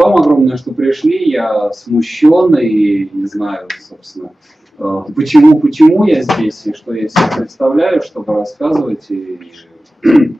Вам огромное, что пришли. Я смущен и не знаю, собственно, э, почему, почему я здесь и что я себе представляю, чтобы рассказывать и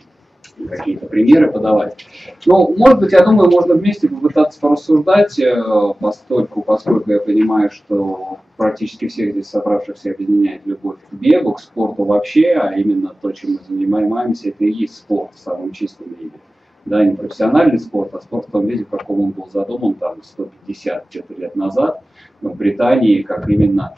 какие-то примеры подавать. Ну, может быть, я думаю, можно вместе попытаться порассуждать, э, постольку, поскольку я понимаю, что практически всех здесь собравшихся объединяет любовь к бегу, к спорту вообще, а именно то, чем мы занимаемся, это и есть спорт в самом чистом виде. Да, не профессиональный спорт, а спорт в том виде, в каком он был задуман там 150 где-то лет назад в Британии, как именно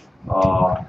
а,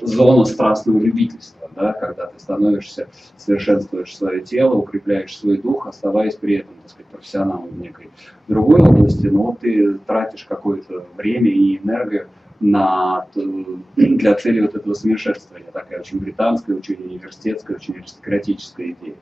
зона страстного любительства, да, когда ты становишься, совершенствуешь свое тело, укрепляешь свой дух, оставаясь при этом, так сказать, профессионалом в некой другой области, но ты тратишь какое-то время и энергию на, для цели вот этого совершенствования. Такая очень британская, очень университетская, очень аристократическая идея.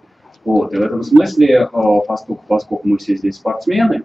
Вот, и в этом смысле, э, поскольку, мы все здесь спортсмены,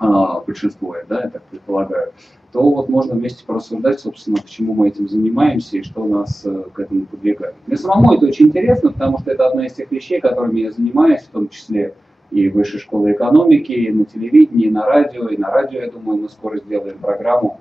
э, большинство, да, я так предполагаю, то вот можно вместе порассуждать, собственно, почему мы этим занимаемся и что нас э, к этому подвигает. Мне самому это очень интересно, потому что это одна из тех вещей, которыми я занимаюсь, в том числе и в Высшей школе экономики, и на телевидении, и на радио, и на радио, я думаю, мы скоро сделаем программу.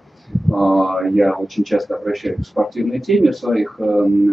А, я очень часто обращаюсь к спортивной теме в своих э,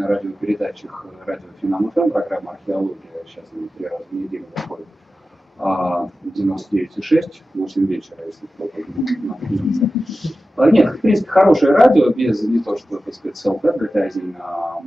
радиопередачах, радио Финам программа «Археология», сейчас она три раза в неделю выходит. 99,6, 8 вечера, если кто-то. А, нет, в принципе, хорошее радио, без не то, что, так сказать, self-advertising, а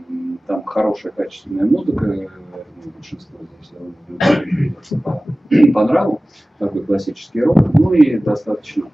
там хорошая, качественная музыка, ну, большинство здесь по, по нраву, такой классический рок, ну и достаточно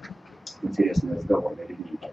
интересные разговорные линейки.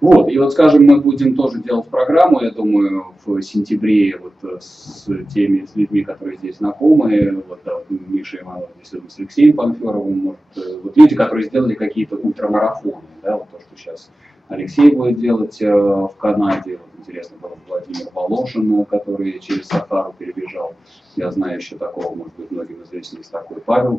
Вот, и вот, скажем, мы будем тоже делать программу, я думаю, в сентябре вот э, с теми, с людьми, которые здесь знакомы, вот, да, вот Миша Иванов, действительно, с Алексеем Панферовым, может, э, вот люди, которые сделали какие-то ультрамарафоны, да, вот то, что сейчас Алексей будет делать э, в Канаде, вот интересно было Владимир Волошин, который через Сахару перебежал, я знаю еще такого, может быть, многим известен такой Павел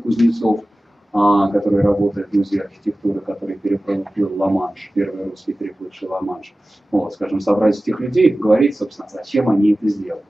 Кузнецов, который работает в музее архитектуры, который переплыл Ла-Манш, первый русский переплывший Ла-Манш. Вот, скажем, собрать этих людей и поговорить, собственно, зачем они это сделали.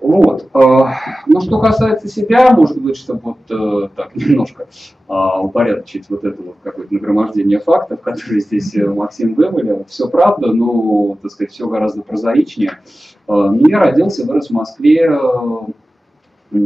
Вот. А, но что касается себя, может быть, чтобы вот э, так немножко а, упорядочить вот это вот какое-то нагромождение фактов, которые здесь э, Максим вывалил. Все правда, но, так сказать, все гораздо прозаичнее. Ну, я родился, вырос в Москве, э,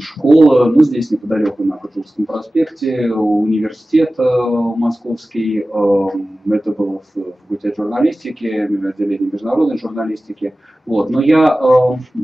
школа, ну, здесь неподалеку на Кутузовском проспекте, университет московский, э, это было в факультете журналистики, отделение международной журналистики. Вот. Но я, э,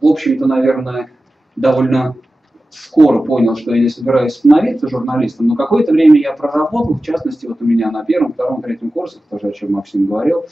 в общем-то, наверное, довольно скоро понял, что я не собираюсь становиться журналистом, но какое-то время я проработал, в частности, вот у меня на первом, втором, третьем курсах, тоже о чем Максим говорил,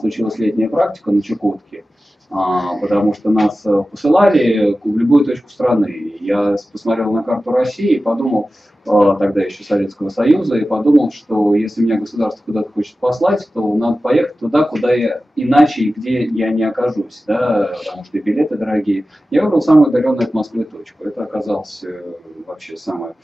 случилась летняя практика на Чукотке. А, потому что нас э, посылали в любую точку страны. Я посмотрел на карту России и подумал, э, тогда еще Советского Союза, и подумал, что если меня государство куда-то хочет послать, то надо поехать туда, куда я иначе и где я не окажусь, да, потому что и билеты дорогие. Я выбрал самую удаленную от Москвы точку. Это оказалось э, вообще самая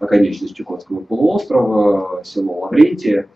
оконечность Чукотского полуострова, село Лаврентия.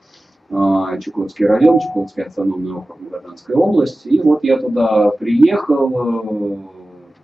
А, Чукотский район, Чукотский автономный округ, Магаданская область. И вот я туда приехал, э,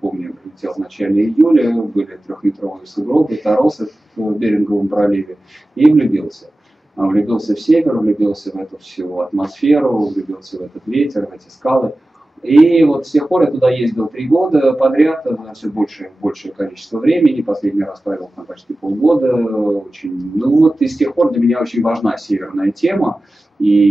помню, прилетел в начале июля, были трехметровые сугробы, торосы в Беринговом проливе, и влюбился. А, влюбился в север, влюбился в эту всю атмосферу, влюбился в этот ветер, в эти скалы. И вот с тех пор я туда ездил три года подряд, на все большее, большее количество времени. Последний раз провел на почти полгода. Очень, ну вот и с тех пор для меня очень важна северная тема. И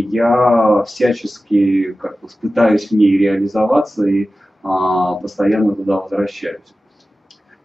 я всячески как бы, пытаюсь в ней реализоваться и а, постоянно туда возвращаюсь.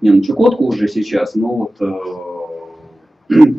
Не на Чукотку уже сейчас, но вот э,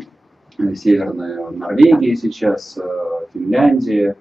Северная Норвегия сейчас, э, Финляндия,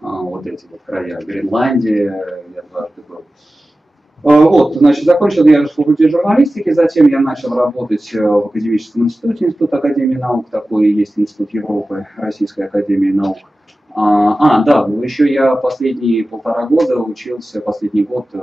вот эти вот края, Гренландия, я дважды был. А, вот, значит, закончил я факультет журналистики, затем я начал работать э, в Академическом институте, Институт Академии наук, такой есть Институт Европы, Российской Академии наук. А, а, да, еще я последние полтора года учился, последний год э,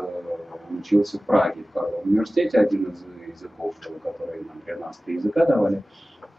учился в Праге, в университете, один из языков, которые нам 13 языка давали.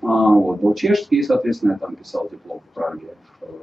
А, вот, был чешский, соответственно, я там писал диплом в Праге.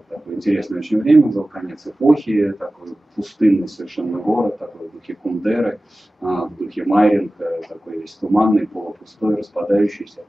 Такое интересное очень время был, конец эпохи, такой пустынный совершенно город, такой в духе Кундеры, а, в духе Майринга, такой весь туманный, полупустой, распадающийся.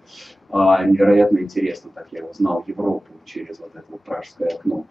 А, невероятно интересно, так я узнал Европу через вот это вот пражское окно.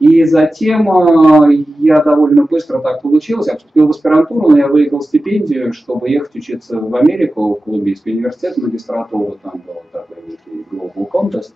И затем э, я довольно быстро так получилось, я поступил в аспирантуру, но я выиграл стипендию, чтобы ехать учиться в Америку, в Колумбийский университет, магистратуру, там был такой некий Global Contest.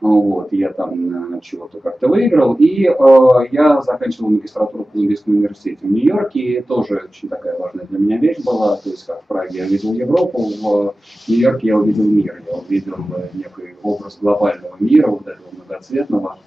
Вот, я там э, чего-то как-то выиграл, и э, я заканчивал магистратуру в Колумбийском университете в Нью-Йорке, и тоже очень такая важная для меня вещь была, то есть как в Праге я видел Европу, в Нью-Йорке я увидел мир, я увидел э, некий образ глобального мира, вот этого многоцветного,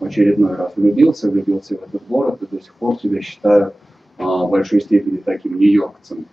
очередной раз влюбился, влюбился в этот город и до сих пор себя считаю а, в большой степени таким нью-йоркцем.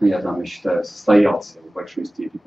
Я там, я считаю, состоялся в большой степени.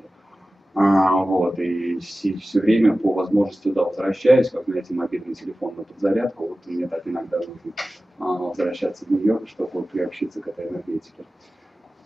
А, вот, и все время по возможности туда возвращаюсь, как, знаете, мобильный телефон на подзарядку, вот мне так иногда нужно а, возвращаться в Нью-Йорк, чтобы приобщиться к этой энергетике.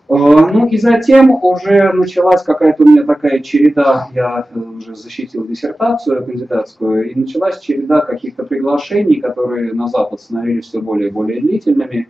Э, ну и затем уже началась какая-то у меня такая череда, я э, уже защитил диссертацию кандидатскую, и началась череда каких-то приглашений, которые на Запад становились все более и более длительными.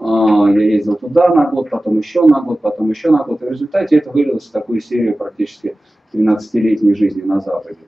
Э, я ездил туда на год, потом еще на год, потом еще на год. И в результате это вылилось в такую серию практически 12-летней жизни на Западе.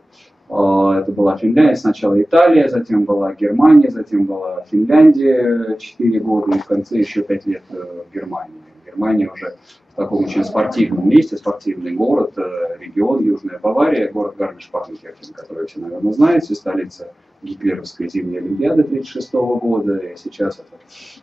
Это была Финляндия, сначала Италия, затем была Германия, затем была Финляндия 4 года и в конце еще 5 лет Германия. Германия уже в таком очень спортивном месте, спортивный город, э, регион Южная Бавария, город Гармиш-Парнкерхен, который все, наверное, знаете, столица гитлеровской зимней Олимпиады 1936 года, и сейчас это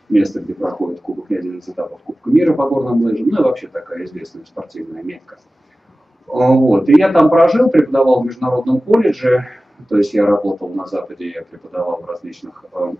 место, где проходит Кубок один из этапов Кубка мира по горным лыжам, ну и вообще такая известная спортивная метка. Вот. И я там прожил, преподавал в международном колледже, то есть я работал на Западе, я преподавал в различных э,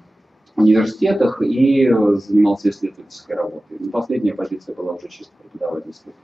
университетах и занимался исследовательской работой. Но последняя позиция была уже чисто преподавательской.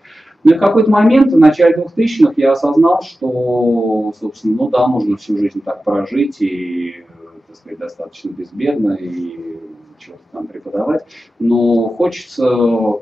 Но в какой-то момент, в начале 2000-х, я осознал, что, собственно, ну да, можно всю жизнь так прожить и, так сказать, достаточно безбедно и что-то там преподавать, но хочется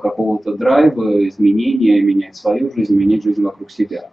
какого-то драйва, изменения, менять свою жизнь, менять жизнь вокруг себя.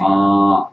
А,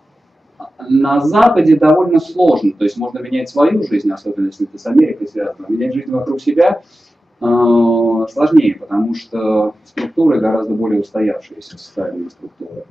на Западе довольно сложно, то есть можно менять свою жизнь, особенно если ты с Америкой связан, менять жизнь вокруг себя э, сложнее, потому что структуры гораздо более устоявшиеся, социальные структуры.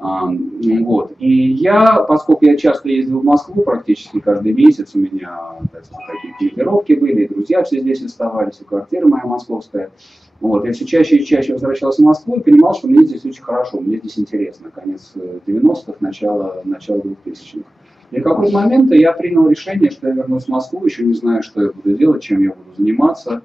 А, вот. И я, поскольку я часто ездил в Москву практически каждый месяц, у меня сказать, командировки были, и друзья все здесь оставались, и квартира моя московская, вот, я все чаще и чаще возвращался в Москву и понимал, что мне здесь очень хорошо, мне здесь интересно. Конец 90-х, начало, начало 2000-х. И в какой-то момент я принял решение, что я вернусь в Москву, еще не знаю, что я буду делать, чем я буду заниматься.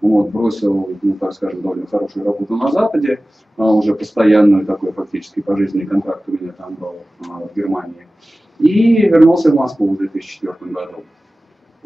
Вот, бросил, ну, так скажем, довольно хорошую работу на Западе, а, уже постоянную такой фактически пожизненный контракт у меня там был а, в Германии. И вернулся в Москву в 2004 году.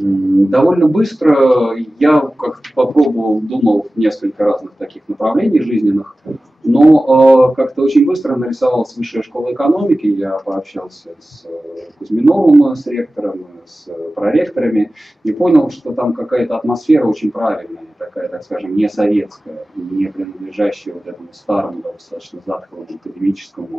Довольно быстро я как попробовал, думал в несколько разных таких направлений жизненных, но э, как-то очень быстро нарисовалась высшая школа экономики, я пообщался с э, Кузьминовым, с ректором, с проректорами, и понял, что там какая-то атмосфера очень правильная, такая, так скажем, не советская, не принадлежащая вот этому старому, достаточно затхлому академическому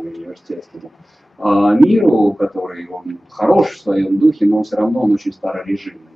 университетскому э, миру, который он хорош в своем духе, но все равно он очень старорежимный.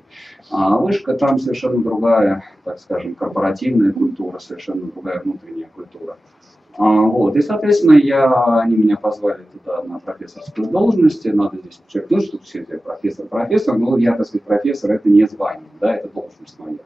А вышка там совершенно другая, так скажем, корпоративная культура, совершенно другая внутренняя культура. А, вот. И, соответственно, я, они меня позвали туда на профессорскую должность. Надо здесь подчеркнуть, что все это профессор, профессор, но я, так сказать, профессор, это не звание, да, это должность моя.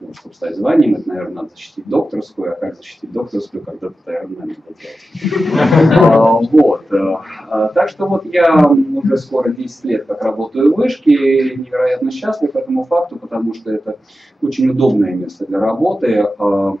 Вот, чтобы стать званием, это, наверное, надо защитить докторскую, а как защитить докторскую, когда ты, наверное, надо делать. Вот. Э, а, так что вот я уже скоро 10 лет как работаю в вышке, невероятно счастлив этому факту, потому что это очень удобное место для работы а,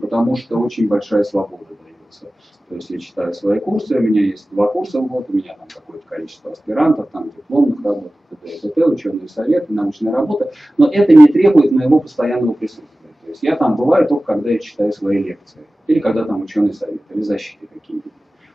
потому что очень большая свобода дается. То есть я читаю свои курсы, у меня есть два курса в год, у меня там какое-то количество аспирантов, там дипломных работ, ТТ, ученые советы, научная работа, но это не требует моего постоянного присутствия. То есть я там бываю только когда я читаю свои лекции, или когда там ученый совет, или защиты какие-нибудь.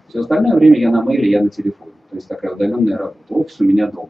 Все остальное время я на мейле, я на телефоне. То есть такая удаленная работа. Офис у меня дома.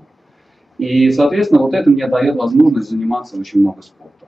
И, соответственно, вот это мне дает возможность заниматься очень много спортом.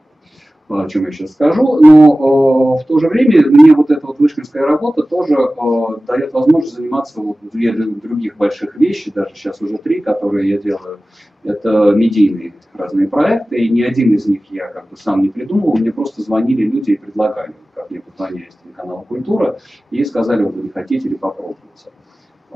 О чем я сейчас скажу, но э, в то же время мне вот эта вот вышкинская работа тоже э, дает возможность заниматься вот две других больших вещи, даже сейчас уже три, которые я делаю. Это медийные разные проекты, и ни один из них я как бы сам не придумал, мне просто звонили люди и предлагали, как мне позвонили с телеканала «Культура», и сказали, вот вы не хотите ли попробовать.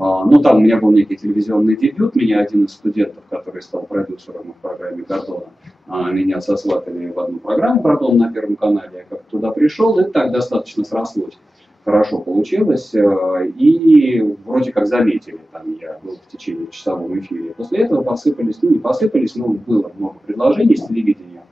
А, ну, там у меня был некий телевизионный дебют, меня один из студентов, который стал продюсером в программе «Гордона», меня сосватали в одну программу «Гордона» на Первом канале, я как туда пришел, и так достаточно срослось. Хорошо получилось, э, и вроде как заметили, там я был в течение часового эфира. После этого посыпались, ну не посыпались, но было много предложений с телевидения.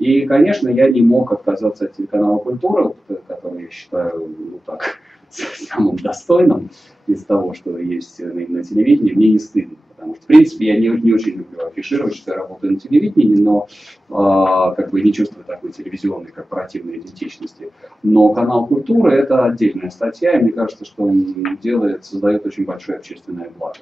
И, конечно, я не мог отказаться от телеканала «Культура», который я считаю, ну так, самым достойным из того, что есть на, телевидении, мне не стыдно. Потому что, в принципе, я не, не очень люблю афишировать, что я работаю на телевидении, но э, как бы не чувствую такой телевизионной корпоративной идентичности. Но канал культуры это отдельная статья, и мне кажется, что он делает, создает очень большое общественное благо.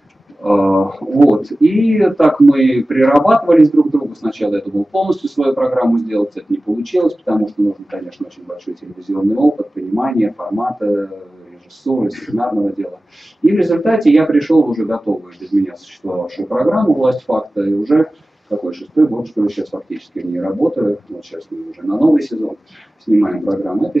А, вот. И так мы прирабатывались друг к другу. Сначала я думал полностью свою программу сделать, это не получилось, потому что нужен, конечно, очень большой телевизионный опыт, понимание формата, режиссуры, сценарного дела. И в результате я пришел в уже готовую без меня существовавшую программу «Власть факта», и уже какой шестой год, что ли, сейчас фактически в ней работаю. Вот сейчас мы уже на новый сезон снимаем программу. Это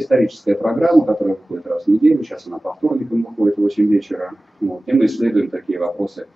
историческая программа, которая выходит раз в неделю. Сейчас она по вторникам выходит в 8 вечера. Вот. И мы исследуем такие вопросы,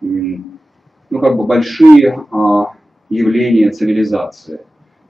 ну, как бы большие а, явления цивилизации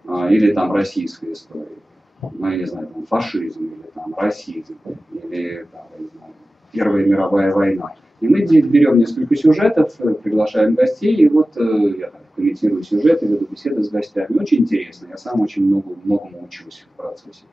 а, или там российской истории. Ну, я не знаю, там, фашизм или там расизм или там, я не знаю, Первая мировая война. И мы берем несколько сюжетов, приглашаем гостей, и вот э, я там комментирую сюжеты, веду беседы с гостями. Очень интересно, я сам очень много, многому учусь в процессе.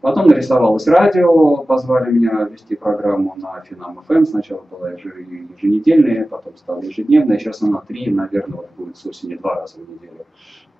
Потом нарисовалось радио, позвали меня вести программу на Финам ФМ. Сначала была еженедельная, потом стала ежедневная, сейчас она три, наверное, вот будет с осени два раза в неделю.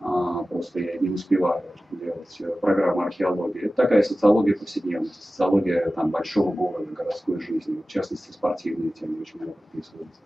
А, просто я не успеваю делать э, программу археологии. Это такая социология повседневности, социология там, большого города, городской жизни, в частности спортивные темы очень много описываются.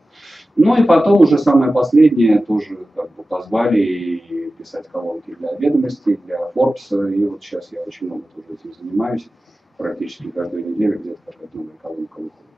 Ну и потом уже самое последнее тоже как бы позвали и писать колонки для ведомостей, для Forbes, и вот сейчас я очень много тоже этим занимаюсь, практически каждую неделю где-то какая-то новая колонка выходит.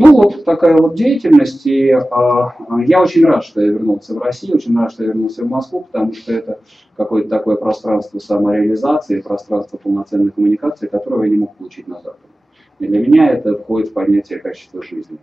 Ну вот такая вот деятельность, и а, я очень рад, что я вернулся в Россию, очень рад, что я вернулся в Москву, потому что это какое-то такое пространство самореализации, пространство полноценной коммуникации, которого я не мог получить на Западе. И для меня это входит в понятие качества жизни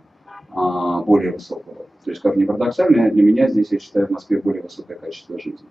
более высокого. То есть, как ни парадоксально, для меня здесь, я считаю, в Москве более высокое качество жизни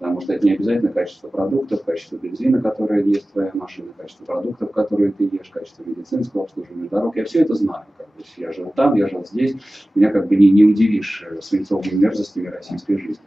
потому что это не обязательно качество продуктов, качество бензина, которое ест твоя машина, качество продуктов, которые ты ешь, качество медицинского обслуживания дорог. Я все это знаю. Как бы, я жил там, я жил здесь, меня как бы не, не удивишь э, свинцовыми мерзостями российской жизни.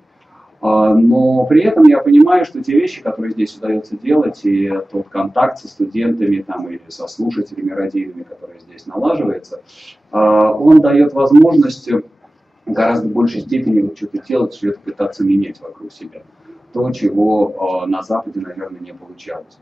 А, но при этом я понимаю, что те вещи, которые здесь удается делать, и тот контакт со студентами там, или со слушателями радийными, которые здесь налаживается, а, он дает возможность гораздо большей степени вот что-то делать, что-то пытаться менять вокруг себя то, чего э, на Западе, наверное, не получалось.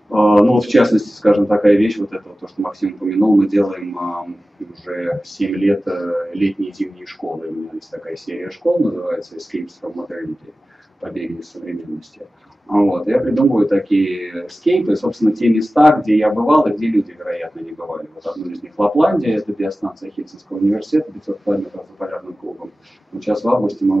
Э, ну, в частности, скажем, такая вещь, вот это, то, что Максим упомянул, мы делаем э, уже 7 лет летние и зимние школы. У меня есть такая серия школ, называется Escapes from Modernity, побеги из современности. Вот. Я придумываю такие скейпы, собственно, те места, где я бывал и где люди, вероятно, не бывали. Вот одно из них Лапландия, это биостанция Хельсинского университета, 500 километров за полярным кругом. Вот сейчас в августе мы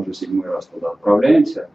уже седьмой раз туда отправляемся.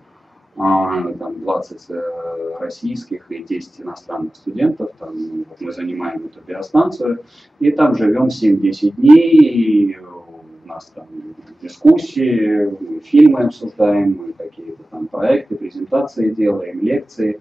А, там 20 э, российских и 10 иностранных студентов. Там, вот мы занимаем эту биостанцию, и там живем 7-10 дней, и у нас там дискуссии, мы фильмы обсуждаем, мы какие-то там проекты, презентации делаем, лекции.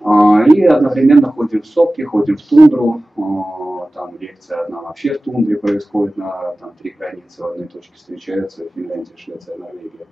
А, и одновременно ходим в сопки, ходим в тундру, а, там лекция одна вообще в тундре происходит, на там, три границы в одной точке встречаются, Финляндия, Швеция, Норвегия.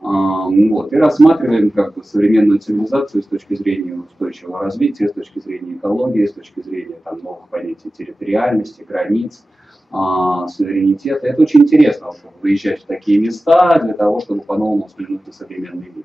А, вот, и рассматриваем как бы современную цивилизацию с точки зрения устойчивого развития, с точки зрения экологии, с точки зрения там, новых понятий территориальности, границ, суверенитета. Это очень интересно, выезжать в такие места для того, чтобы по-новому взглянуть на современный мир.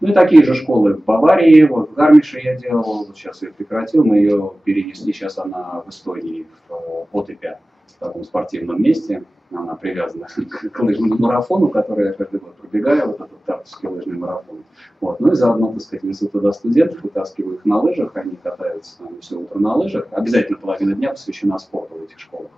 Ну и такие же школы в Баварии, вот в Гармише я делал, вот сейчас ее прекратил, мы ее перенесли, сейчас она в Эстонии, в Потепе, в таком спортивном месте. Она привязана к лыжному марафону, который я каждый год пробегаю вот этот тартовский лыжный марафон. Вот. Ну и заодно, так сказать, везу туда студентов, вытаскиваю их на лыжах, они катаются там все утро на лыжах. Обязательно половина дня посвящена спорту в этих школах.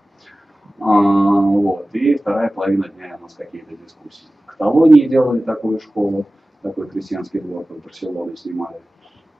А, вот. И вторая половина дня у нас какие-то дискуссии. В Каталонии делали такую школу, такой крестьянский блок, в Барселоне снимали.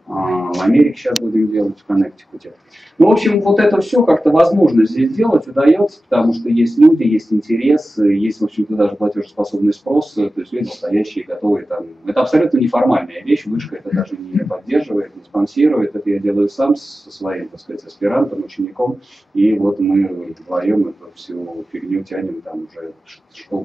А, в Америке сейчас будем делать, в Коннектикуте. Ну, в общем, вот это все как-то возможно здесь делать удается, потому что есть люди, есть интерес, есть, в общем-то, даже платежеспособный спрос, то есть люди стоящие, готовые там. Это абсолютно неформальная вещь, вышка это даже не поддерживает, не спонсирует, это я делаю сам со своим, так сказать, аспирантом, учеником, и вот мы вдвоем эту всю фигню тянем, там уже школ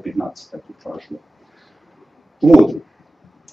15 таких прошло. Вот.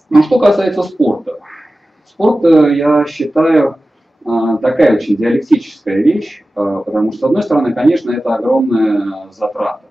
Ну, что касается спорта. Спорт, э, я считаю, э, такая очень диалектическая вещь, э, потому что, с одной стороны, конечно, это огромная затрата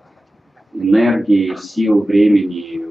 энергии, сил, времени.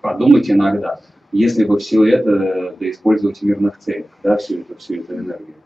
Подумать иногда, если бы все это да, использовать в мирных целях, да, всю эту, всю эту энергию.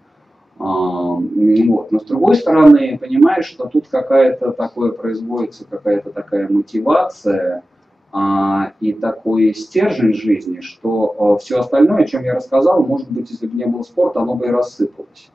А, вот. Но с другой стороны, понимаешь, что тут какая-то такое производится, какая-то такая мотивация, и такой стержень жизни, что а, все остальное, о чем я рассказал, может быть, если бы не был спорт, оно бы и рассыпалось.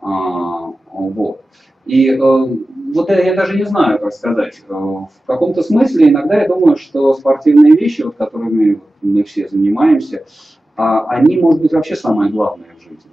А, вот. И э, вот это я даже не знаю, как сказать. Э, в каком-то смысле иногда я думаю, что спортивные вещи, вот, которыми мы все занимаемся, они, может быть, вообще самое главное в жизни.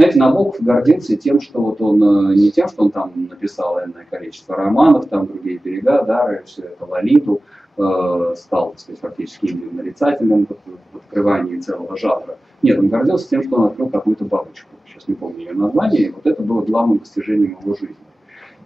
Знаете, Набоков гордился тем, что вот он, э, не тем, что он там написал энное количество романов, там другие берега, дары, все это, Лолиту, Э, стал, так сказать, фактически именно нарицательным в открывании целого жанра. Нет, он гордился тем, что он открыл какую-то бабочку. Сейчас не помню ее название. И вот это было главным достижением его жизни.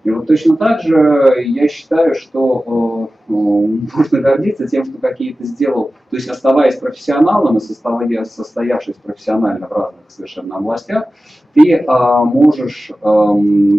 И вот точно так же я считаю, что э, э, можно гордиться тем, что какие-то сделал, то есть оставаясь профессионалом и состоявшись профессионально в разных совершенно областях, ты э, можешь э,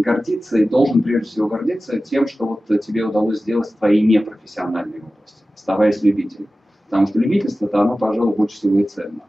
гордиться и должен прежде всего гордиться тем, что вот тебе удалось сделать в твоей непрофессиональной области, оставаясь любителем. Потому что любительство-то оно, пожалуй, больше всего и ценно.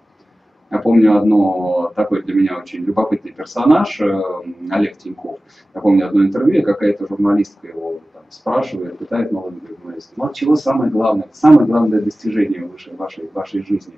Я помню одно, такой для меня очень любопытный персонаж, э, Олег Тиньков. Я помню одно интервью, какая-то журналистка его там, спрашивает, пытает молодых журналистов, ну, чего самое главное, самое главное достижение в вашей, вашей жизни?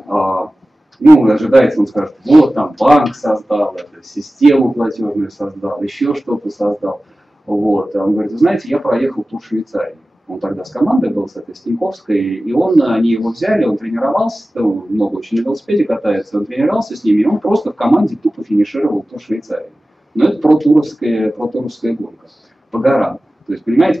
А, ну, ожидается, он скажет, вот там банк создал, это, систему платежную создал, еще что-то создал. Вот. А он говорит, знаете, я проехал тур Швейцарии он тогда с командой был, с этой Стеньковской, и он, они его взяли, он тренировался, ну, много очень на велосипеде катается, он тренировался с ними, и он просто в команде тупо финишировал тур Швейцарии. Но это протуровская, протуровская гонка по горам. То есть, понимаете,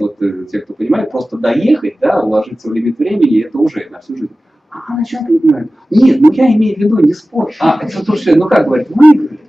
вот э, те, кто понимает, просто доехать, да, уложиться в лимит времени, это уже на всю жизнь. А на чем ты понимаешь? Нет, ну я имею в виду не спорт, а это то, что, ну как говорит, выиграли.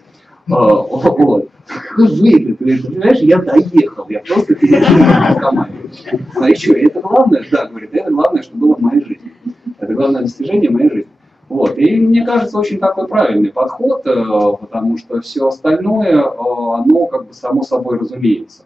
А, вот. Выиграли, понимаешь, я доехал, я просто переехал в команде. А еще, это главное, да, говорит, это главное, что было в моей жизни. Это главное достижение моей жизни. Вот. И мне кажется, очень такой правильный подход, э, потому что все остальное, э, оно как бы само собой разумеется.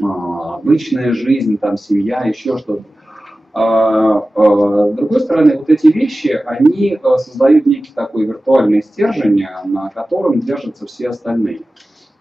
А, обычная жизнь, там, семья, еще что-то. А, а, с другой стороны, вот эти вещи, они э, создают некий такой виртуальный стержень, на котором держатся все остальные.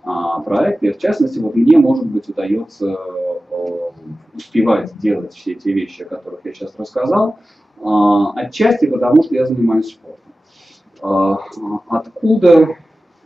А, проекты. В частности, вот мне, может быть, удается э, успевать делать все эти вещи, о которых я сейчас рассказал, а, отчасти потому, что я занимаюсь спортом. А, откуда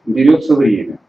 берется время?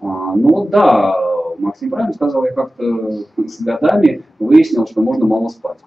Ну да, Максим правильно сказал, я как-то с годами выяснил, что можно мало спать.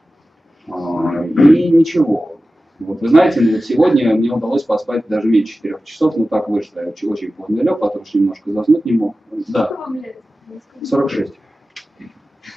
И ничего, вот вы знаете, ну, сегодня мне удалось поспать даже меньше 4 часов, ну так вышло, я очень, поздно лег, потому что немножко заснуть не мог. Да. 46.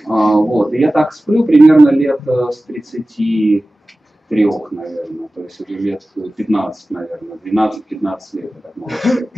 А, вот, и я так сплю примерно лет э, с 33, наверное, то есть уже лет 15, наверное, 12-15 лет я так много сплю.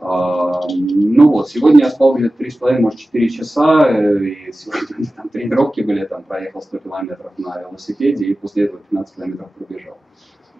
А, ну вот, сегодня я спал где-то 3,5, может 4 часа, э, и сегодня там тренировки были, там проехал 100 километров на велосипеде, и после этого 15 километров пробежал.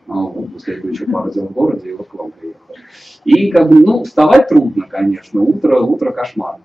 А вот, после этого еще пару дел в городе, и вот к вам приехал. И как бы, ну, вставать трудно, конечно, утро, утро кошмарно.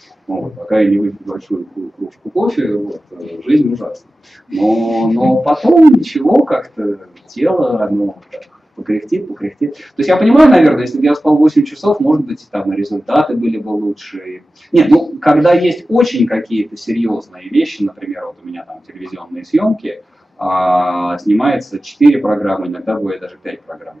Вот, пока я не выпью большую кружку кофе, вот, э, жизнь ужасна. Но, но потом ничего, как-то тело, оно так, покряхтит, покряхтит. То есть я понимаю, наверное, если бы я спал 8 часов, может быть, там и результаты были бы лучше. Нет, ну, когда есть очень какие-то серьезные вещи, например, вот у меня там телевизионные съемки, а снимается 4 программы, иногда бывает даже 5 программ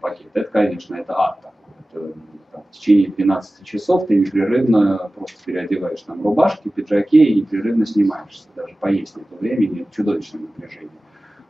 пакет. Это, конечно, это ад. Это, там, в течение 12 часов ты непрерывно просто переодеваешь там рубашки, пиджаки и непрерывно снимаешься. Даже поесть нет времени, чудовищное напряжение.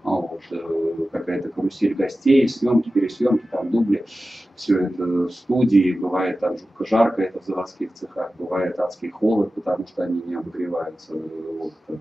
А вот, э, какая-то карусель гостей, съемки, пересъемки, там дубли, все это в студии, бывает там жутко жарко, это в заводских цехах, бывает адский холод, потому что они не обогреваются, вот, э,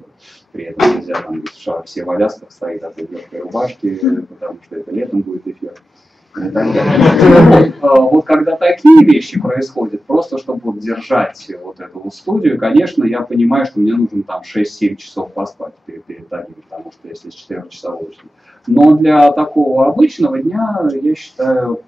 при этом нельзя там все в алясках стоит от легкой рубашки, потому что это летом будет эфир. А, вот когда такие вещи происходят, просто чтобы вот держать вот эту вот студию, конечно, я понимаю, что мне нужно там 6-7 часов поспать перед, перед таким, потому что если с 4 часового Но для такого обычного дня, я считаю,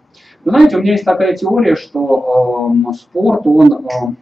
вы знаете, у меня есть такая теория, что э, спорт, он э,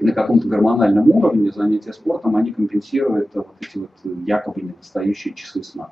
на каком-то гормональном уровне занятия спортом, они компенсируют вот эти вот якобы недостающие часы сна.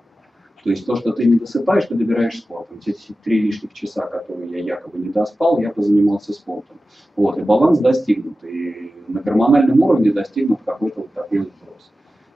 То есть то, что ты не досыпаешь, ты добираешь спортом. Те три лишних часа, которые я якобы не доспал, я позанимался спортом. Вот, и баланс достигнут. И на гормональном уровне достигнут какой-то вот такой вот сброс.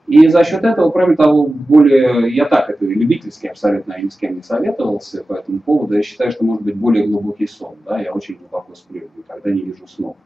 И за счет этого, кроме того, более, я так, это любительски абсолютно, я ни с кем не советовался по этому поводу, я считаю, что может быть более глубокий сон, да, я очень глубоко сплю, никогда не вижу снов.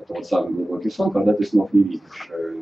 Это вот самый глубокий сон, когда ты снов не видишь. Э,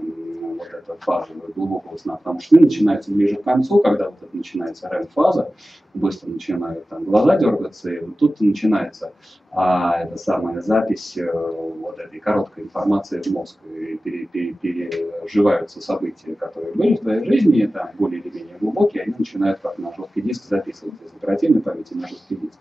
вот эта фаза глубокого сна, потому что сны начинаются ближе к концу, когда вот это начинается REM-фаза, быстро начинают там глаза дергаться, и вот тут начинается а, эта самая запись э, вот этой короткой информации в мозг, и пере, пере, переживаются события, которые были в твоей жизни, там более или менее глубокие, они начинают как на жесткий диск записываться из оперативной памяти на жесткий диск.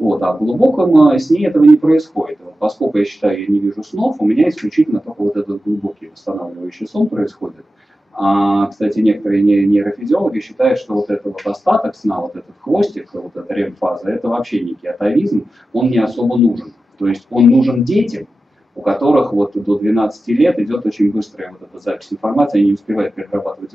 Вот, а в глубоком сне этого не происходит. Вот, поскольку я считаю, я не вижу снов, у меня исключительно только вот этот глубокий восстанавливающий сон происходит. А, кстати, некоторые нейрофизиологи считают, что вот этот вот остаток сна, вот этот хвостик, вот эта ремфаза, это вообще некий атовизм, он не особо нужен. То есть он нужен детям, у которых вот до 12 лет идет очень быстрая вот эта запись информации, они не успевают перерабатывать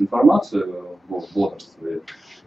информацию в бодрстве,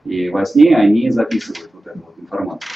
и во сне они записывают вот эту вот информацию.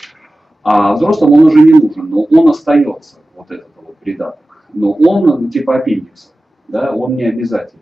А взрослым он уже не нужен, но он остается, вот этот вот придаток. Но он ну, типа аппендикса, да, он не обязательно.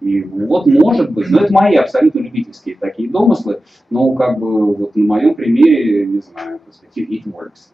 И вот может быть, но это мои абсолютно любительские такие домыслы, но как бы вот на моем примере, не знаю, так сказать, it works.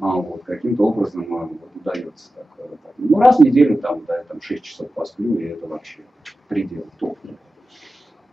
А, вот, каким-то образом а, вот, удается так, э, так. Ну, раз в неделю там, да, там 6 часов посплю, и это вообще предел топ.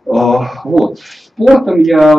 А, вот, спортом я,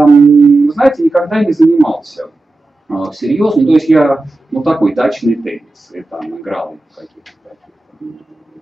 знаете, никогда не занимался а, серьезно. То есть я, ну, такой дачный теннис. И там играл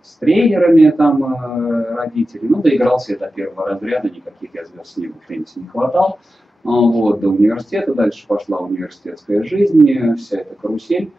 с тренерами там э, родителей. Ну, доигрался я до первого разряда, никаких я звезд не в теннисе не хватал. А, вот, до университета, дальше пошла университетская жизнь, вся эта карусель.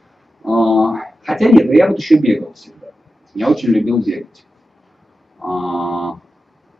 А, хотя нет, я вот еще бегал всегда. Я очень любил бегать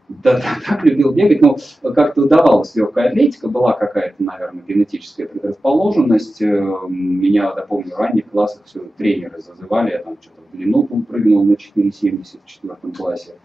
да, да, так любил бегать, но как-то удавалась легкая атлетика, была какая-то, наверное, генетическая предрасположенность. Э, меня, да, в ранних классах все тренеры зазывали, я там что-то в длину прыгнул на 4,70 в четвертом классе.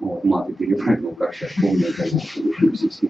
Вот, маты перепрыгнул, как сейчас помню, конечно, ушибся.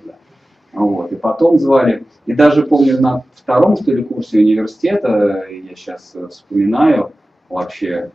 Вот, и потом звали, и даже помню на втором, что ли, курсе университета, я сейчас вспоминаю, вообще,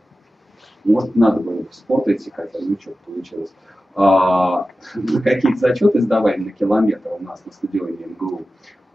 может, надо было в спорт идти, хотя, ну, что получилось а, какие-то зачеты сдавали на километр у нас на стадионе МГУ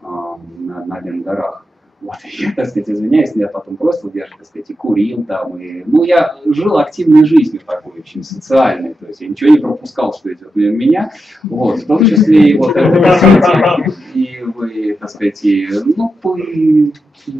а, на, на Ленгорах. Вот, я, так сказать, извиняюсь, я потом просто я же, так сказать, и курил там, и, ну, я жил активной жизнью такой, очень социальной, то есть я ничего не пропускал, что идет мимо меня, вот, в том числе и вот это, и вы, так сказать, и, ну, и,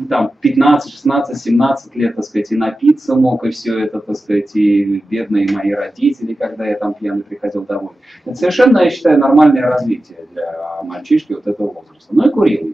там, 15, 16, 17 лет, так сказать, и напиться мог, и все это, так сказать, и бедные мои родители, когда я там пьяный приходил домой. Это совершенно, я считаю, нормальное развитие для мальчишки вот этого возраста. Ну и курил я.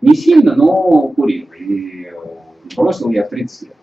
Не сильно, но курил. И бросил я в 30 лет.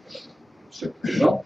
Все, побежал.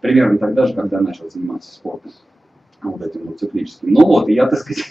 Примерно тогда же, когда начал заниматься спортом. Вот этим вот циклическим. Ну вот, и я, так сказать,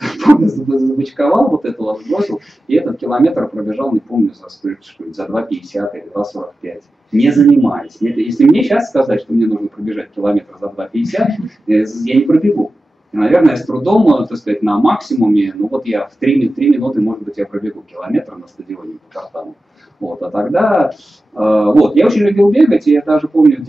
забычковал вот это вот, бросил, и этот километр пробежал, не помню, за сколько, за 2,50 или 2,45 не занимаясь. Если мне сейчас сказать, что мне нужно пробежать километр за 2,50, э, я не пробегу. Наверное, с трудом, так сказать, на максимуме, ну вот я в 3, 3 минуты, может быть, я пробегу километр на стадионе по картану. Вот, а тогда, э, вот, я очень любил бегать, и я даже помню в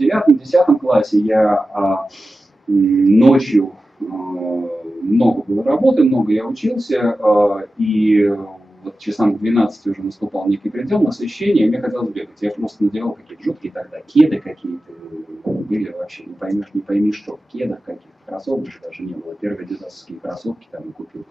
9-10 классе я э, ночью э, много было работы, много я учился, э, и вот часам к 12 уже наступал некий предел насыщения, и мне хотелось бегать. Я просто надевал какие-то жуткие тогда кеды какие-то, были вообще, не поймешь, не пойми что, в кедах каких-то, кроссовок даже не было. Первые дизайнерские кроссовки там купил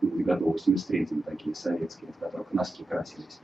в году 83-м, такие советские, в которых носки красились.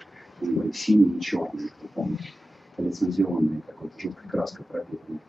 Синие и черные, кто помнит, лицензионные, какой-то жуткой краской пропитанные.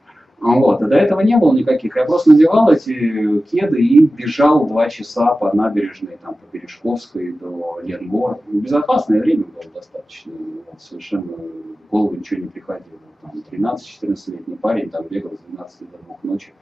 Вот, и до этого не было никаких. Я просто надевал эти кеды и бежал два часа по набережной, там, по Бережковской до Ленгор. Безопасное время было достаточно. Вот, совершенно в голову ничего не приходило. Там 13-14-летний парень там бегал с 12 до 2 ночи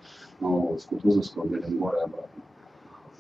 вот, с Кутузовского до Ленгора и обратно.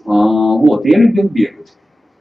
А, вот, я любил бегать.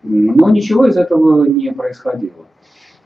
Но ничего из этого не происходило.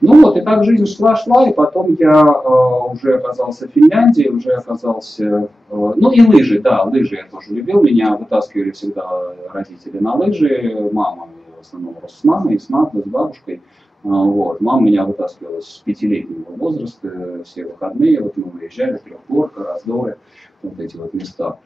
Ну вот, и так жизнь шла-шла, и потом я э, уже оказался в Финляндии, уже оказался... Э, ну и лыжи, да, лыжи я тоже любил. Меня вытаскивали всегда родители на лыжи. Мама, я в основном рос с мамой, с мамой, с бабушкой. Э, вот. Мама меня вытаскивала с пятилетнего возраста, все выходные, вот мы выезжали, трехгорка, раздоры, вот эти вот места.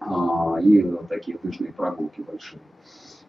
А, и вот такие лыжные прогулки большие.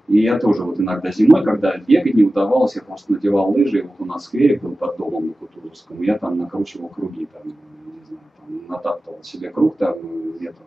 И я тоже вот иногда зимой, когда бегать не удавалось, я просто надевал лыжи, и вот у нас скверик был под домом на Кутузовском, я там накручивал круги, там, не знаю, там, натаптывал себе круг там метров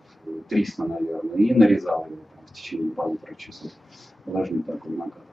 300, наверное, и нарезал его там, в течение полутора часов. Лыжный такой накат.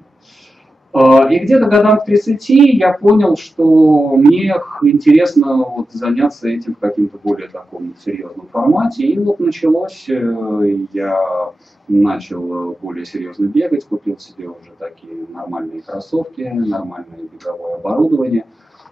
А, и где-то годам к 30 я понял, что мне интересно вот заняться этим в каким-то более таком серьезном формате. И вот началось, э, я начал более серьезно бегать, купил себе уже такие нормальные кроссовки, нормальное беговое оборудование,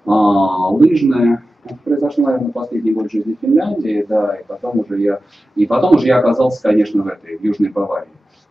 а, лыжное. Произошло, наверное, последний год жизни в Финляндии, да, и потом уже я, и потом уже я оказался, конечно, в этой, в Южной Баварии.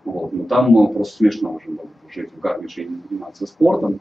Вот. Но там ну, просто смешно уже было жить в Гармише и заниматься спортом.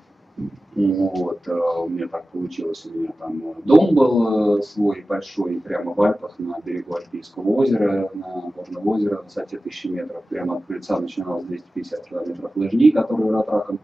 Вот, э, у меня так получилось, у меня там дом был э, свой большой, прямо в Альпах, на берегу Альпийского озера, на Горного озера, на высоте 1000 метров. Прямо от крыльца начиналось 250 километров лыжни, которые ратраком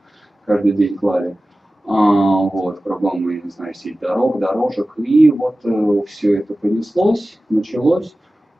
каждый день клали. А, вот, кругом, мы, не знаю, сеть дорог, дорожек. И вот э, все это понеслось, началось.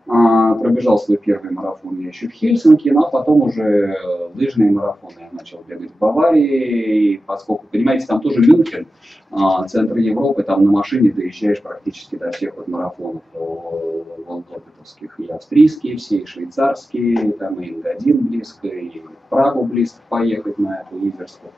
А, пробежал свой первый марафон я еще в Хельсинки, но потом уже лыжные марафоны я начал бегать в Баварии, и поскольку, понимаете, там тоже Мюнхен, а, центр Европы, там на машине доезжаешь практически до всех вот марафонов волгопитовских, и австрийские все, и швейцарские, там и Ингадин близко, и Прагу близко поехать на эту Иверскую.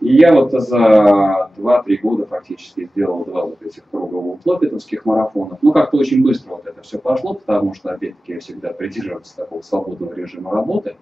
И я вот за 2-3 года фактически сделал два вот этих круговых лопетовских марафонов. Ну, как-то очень быстро вот это все пошло, потому что, опять-таки, я всегда придерживался такого свободного режима работы.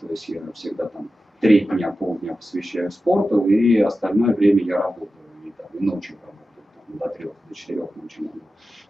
То есть я всегда там три дня, полдня посвящаю спорту, и остальное время я работаю, и, там, и ночью работаю, там, до трех, до четырех ночи.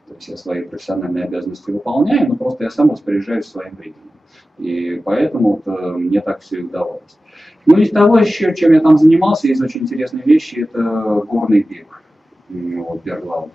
То есть я свои профессиональные обязанности выполняю, но просто я сам распоряжаюсь своим временем. И поэтому э, мне так все и удавалось. Ну, из того еще, чем я там занимался, есть очень интересные вещи, это горный бег, вот, Берлау.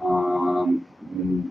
А,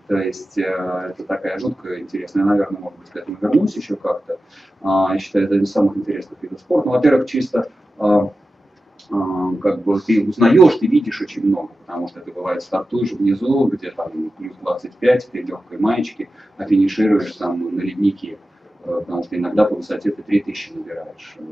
то есть э, это такая жуткая интересная, наверное, может быть, к этому вернусь еще как-то. А, я считаю, это один из самых интересных видов спорта. Ну, во-первых, чисто а, как бы ты узнаешь, ты видишь очень много, потому что ты бывает стартуешь внизу, где там плюс 25 при легкой маечке, а финишируешь там на леднике. Э, потому что иногда по высоте ты 3000 набираешь. Э,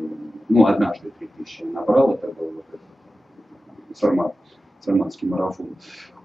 ну, однажды 3000 набрал, это был вот этот Сармат, Сарматский марафон.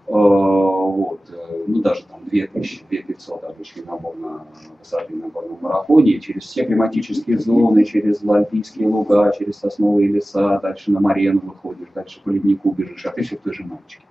Э, вот, ну, даже там 2000, 2500 обычный набор на высоты на горном марафоне, через все климатические зоны, через Альпийские луга, через сосновые леса, дальше на Марену выходишь, дальше по леднику бежишь, а ты все в той же мальчике.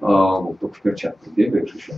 Вот, только в перчатках бегаешь еще.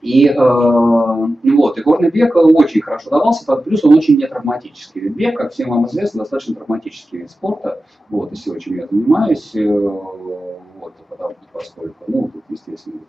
И, э, ну вот, и горный бег очень хорошо давался, плюс он очень нетравматический. Бег, как всем вам известно, достаточно травматический вид спорта, вот, и все, чем я занимаюсь, э, вот, потому, поскольку, ну, тут, естественно,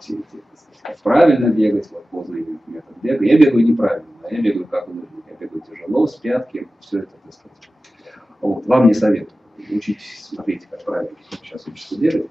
все эти, правильно бегать, вот, поздний метод бега. Я бегаю неправильно, а я бегаю как лыжник, я бегаю тяжело, с пятки, все это, так сказать. Вот, вам не советую. Учитесь, смотрите, как правильно сейчас учится бегать.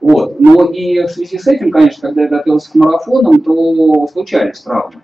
Вот. Но и в связи с этим, конечно, когда я готовился к марафонам, то случались травмы.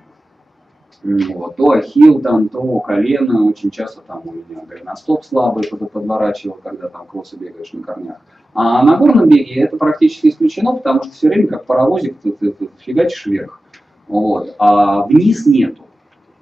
Вот. То ахилл, там, то колено, очень часто там у меня голеностоп слабый подворачивал, когда там кроссы бегаешь на корнях. А на горном беге это практически исключено, потому что все время как паровозик ты, ты, ты фигачишь вверх. Вот. А вниз нету.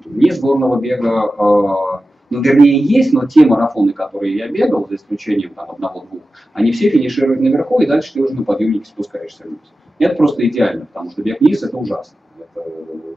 Вниз горного бега э, Ну, вернее, есть, но те марафоны, которые я бегал, за исключением там одного-двух, они все финишируют наверху, и дальше ты уже на подъемнике спускаешься вниз. Это просто идеально, потому что бег вниз это ужасно. Это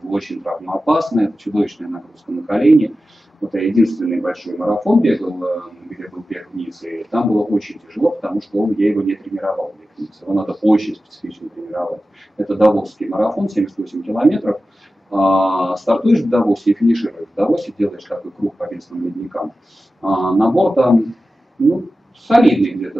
очень травмоопасно, это чудовищная нагрузка на колени. Вот я единственный большой марафон бегал, э, где был бег вниз, и там было очень тяжело, потому что он, я его не тренировал бег вниз. Его надо очень специфично тренировать. Это Давосский марафон, 78 километров. А, стартуешь в Давосе и финишируешь в Давосе, делаешь такой круг по местным ледникам. А, набор там, ну, солидный где-то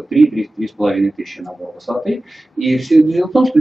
3-3,5 тысячи набор высоты. И все дело в том, что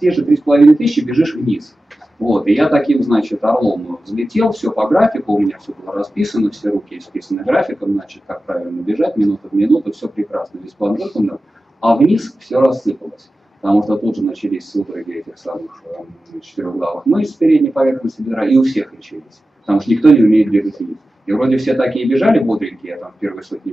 те же 3,5 тысячи бежишь вниз. Вот, и я таким, значит, орлом взлетел, все по графику, у меня все было расписано, все руки исписаны графиком, значит, как правильно бежать, минута в минуту, все прекрасно, весь план выполнен, а вниз все рассыпалось. Потому что тут же начались судороги этих самых э, четырехглавых мышц передней поверхности бедра, и у всех начались. Потому что никто не умеет бегать вниз. И вроде все такие бежали бодренькие, я там в первой сотне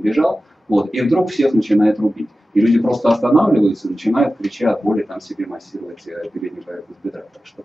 бежал, вот, и вдруг всех начинает рубить. И люди просто останавливаются, начинают, крича от боли, там себе массировать э, переднюю поверхность бедра. Так что,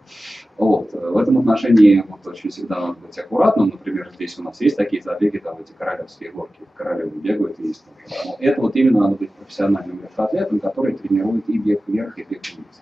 вот, э, в этом отношении вот, очень всегда надо быть аккуратным. Например, здесь у нас есть такие забеги, там эти королевские горки, королевы бегают, есть. Там, это вот именно надо быть профессиональным легкоатлетом, который тренирует и бег вверх, и бег вниз.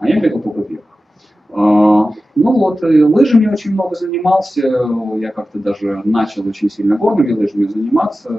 А я бегал только вверх. А, ну вот, лыжами очень много занимался, я как-то даже начал очень сильно горными лыжами заниматься,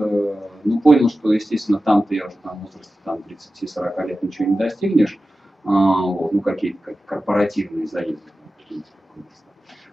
но понял, что, естественно, там-то я уже там в возрасте там, 30-40 лет ничего не достигнешь, а, вот, ну какие-то как корпоративные заезды,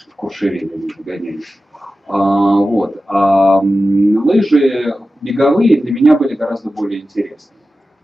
в Куршере гоняешь. А, вот. А лыжи беговые для меня были гораздо более интересны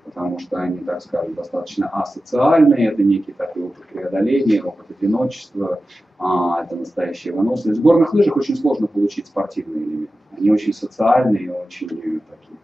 потому что они, так скажем, достаточно асоциальные, это некий такой опыт преодоления, опыт одиночества, а, это настоящая выносливость. В горных лыжах очень сложно получить спортивные элементы. Они очень социальные, очень такие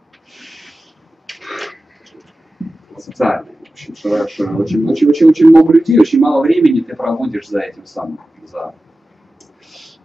социальные. В общем, что, очень, очень, очень, очень много людей, очень мало времени ты проводишь за этим самым, за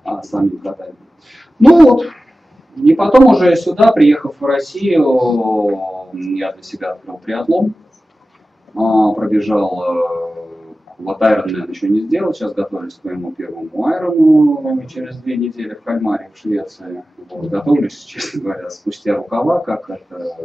а, самим катанием. Ну вот, и потом уже сюда, приехав в Россию, я для себя открыл триатлон, а, пробежал э, вот Ironman еще не сделал, сейчас готовлюсь к моему первому Айрону через две недели в Кальмаре, в Швеции. Вот, готовлюсь, честно говоря, спустя рукава, как это...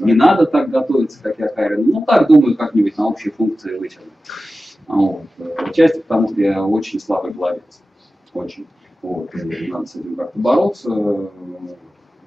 Не надо так готовиться, как я к Айрону. Ну так, думаю, как-нибудь на общие функции вытяну. Вот. Отчасти потому, что я очень слабый плавец. Очень. Вот, надо с этим как-то бороться.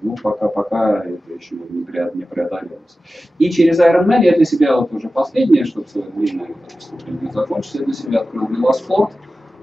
Ну, пока, пока это еще не, не преодолелось. И через Ironman я для себя вот уже последнее, чтобы свое длинное выступление закончить, я для себя открыл велоспорт.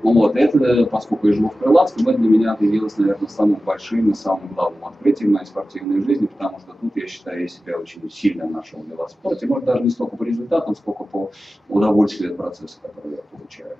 Вот, это, поскольку я живу в Крылатском, это для меня явилось, наверное, самым большим и самым главным открытием моей спортивной жизни, потому что тут, я считаю, я себя очень сильно нашел в велоспорте, может, даже не столько по результатам, сколько по удовольствию от процесса, который я получаю.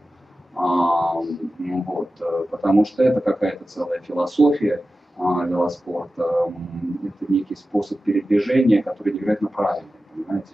А, вот, э, потому что это какая-то целая философия а, велоспорта, это некий способ передвижения, который невероятно правильный, понимаете.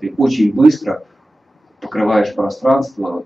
Ты очень быстро покрываешь пространство,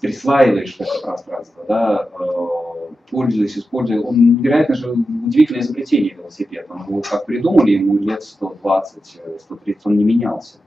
присваиваешь это пространство, да, э, пользуясь, используя. Он невероятно же удивительное изобретение велосипед. Он его как придумали, ему лет 120, 130, он не менялся.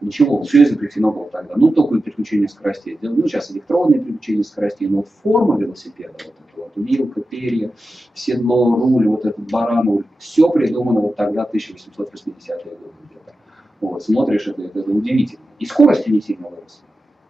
Ничего, все изобретено было тогда. Ну, только переключение скоростей. Ну, сейчас электронные переключения скоростей, но форма велосипеда, вот это вот, вилка, перья, седло, руль, вот этот баран, все придумано вот тогда, 1880-е годы где-то. Вот, смотришь, это, это, это удивительно. И скорость не сильно выросла.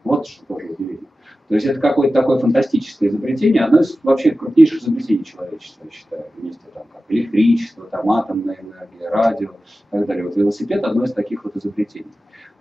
Вот что тоже удивительно. То есть это какое-то такое фантастическое изобретение, одно из вообще крупнейших изобретений человечества, я считаю, вместе там как электричество, там атомная энергия, радио и так далее. Вот велосипед одно из таких вот изобретений.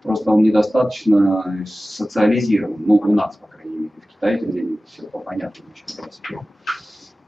Просто он недостаточно социализирован, ну, у нас, по крайней мере, в Китае где-нибудь все по понятному велосипед.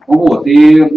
Вот, и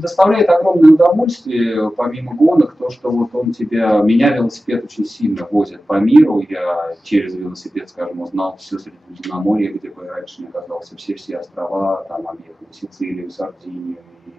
доставляет огромное удовольствие, помимо гонок, то, что вот он тебя, меня велосипед очень сильно возит по миру, я через велосипед, скажем, узнал все Средиземноморье, где бы раньше не оказался, все-все острова, там объехал Сицилию, Сардинию, и,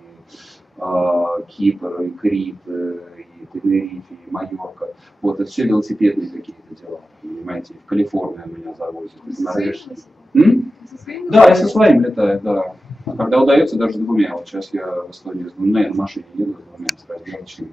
э, Кипр, и Крит, и Тенерифе, и Майорка. Вот, это все велосипедные какие-то дела, понимаете, в Калифорнию меня завозят, из Норвежии. Да, я со своим летаю, да. А когда удается, даже с двумя. Вот сейчас я в Эстонии с двумя, на машине еду с двумя, с разделочными.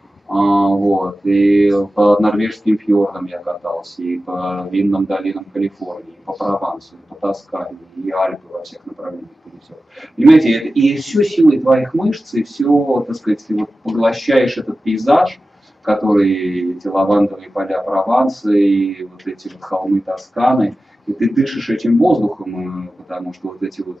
А, вот, и по норвежским фьордам я катался, и по винным долинам Калифорнии, и по Провансу, и по Тоскане, и Альпы во всех направлениях пересек. Понимаете, это, и все силой твоих мышц, и все, так сказать, ты вот поглощаешь этот пейзаж, который эти лавандовые поля Прованса и вот эти вот холмы Тосканы, и ты дышишь этим воздухом, э, потому что вот эти вот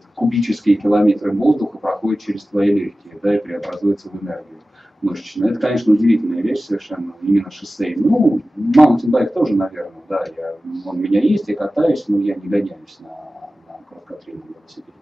кубические километры воздуха проходят через твои легкие, да, и преобразуются в энергию мышечную. Это, конечно, удивительная вещь совершенно, именно шоссейная. Ну, маунтинбайк тоже, наверное, да, я, он у меня есть, я катаюсь, но я не гоняюсь на, на короткотрельном велосипеде.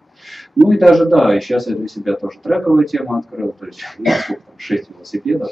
Ну и даже, да, и сейчас я для себя тоже трековую тему открыл, то есть у меня сколько там, 6 велосипедов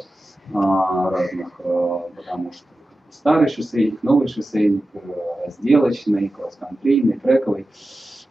а, разных, а, потому что старый шоссейник, новый шоссейник, а, сделочный, кросс-контрийный, трековый.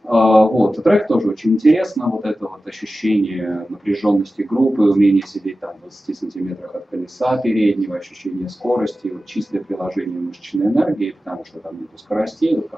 А, вот, трек тоже очень интересно, вот это вот ощущение напряженности группы, умение сидеть там в 20 сантиметрах от колеса переднего, ощущение скорости, вот чистое приложение мышечной энергии, потому что там нету скоростей, вот,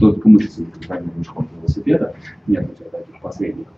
только мышцы контролируешь ход велосипеда, нет у тебя таких посредников.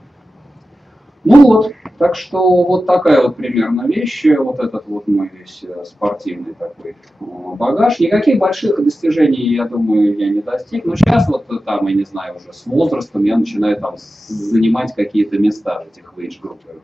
Ну вот, так что вот такая вот примерно вещь, вот этот вот мой весь э, спортивный такой э, багаж. Никаких больших достижений, я думаю, я не достиг, но сейчас вот э, там, я не знаю, уже с возрастом я начинаю там занимать какие-то места в этих вейдж-группах.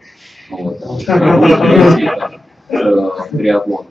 Вот, в триатлонах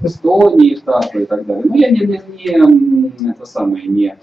в Эстонии, Штаты и так далее. Ну, я не, не, не это самое, не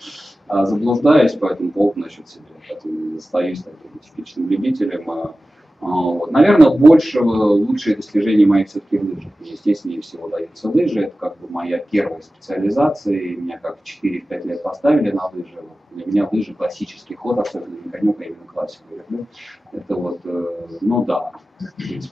а, заблуждаюсь по этому поводу насчет себя. Остаюсь таким типичным любителем. А, вот. Наверное, больше лучшее достижения моих все-таки в лыжах. Естественнее всего даются лыжи. Это как бы моя первая специализация. И меня как 4-5 лет поставили на лыжи. Вот для меня лыжи классический ход, особенно не конек, а именно классику. Это вот, э, ну да,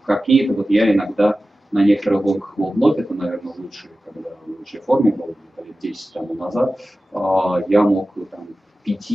какие-то вот я иногда на некоторых гонках World Lop, это, наверное, лучшие, когда в лучшей форме был, лет 10 тому назад, а, я мог там 5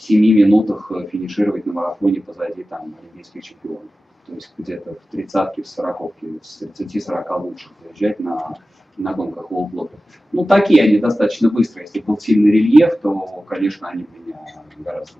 7 минутах э, финишировать на марафоне позади там олимпийских чемпионов. То есть где-то в тридцатке, в сороковке, с 30-40 лучших заезжать на, на гонках Worldloppet а. Ну, такие они достаточно быстро. Если был сильный рельеф, то, конечно, они меня гораздо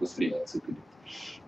быстрее отцепили.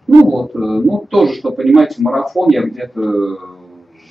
Ну вот, э, ну тоже, что, понимаете, марафон я где-то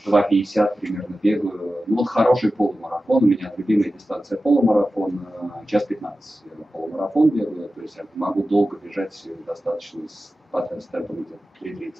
2.50 примерно бегаю. Ну вот хороший полумарафон, у меня любимая дистанция полумарафон, час 15 полумарафон бегаю, то есть я могу долго бежать достаточно с, с темпом 3.30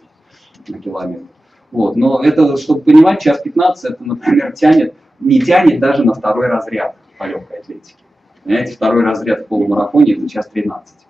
на километр. Вот, но это, чтобы понимать, час 15 это, например, тянет, не тянет даже на второй разряд по легкой атлетике. Понимаете, второй разряд в полумарафоне это час 13.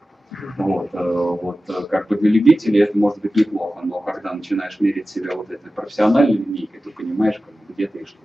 Вот, э, вот, э, как бы для любителей это может быть неплохо, но когда начинаешь мерить себя вот этой профессиональной линейкой, ты понимаешь, как, где ты и что.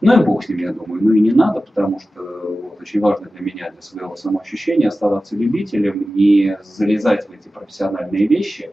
Ну и бог с ним, я думаю. Ну и не надо, потому что вот, очень важно для меня, для своего самоощущения, оставаться любителем, не залезать в эти профессиональные вещи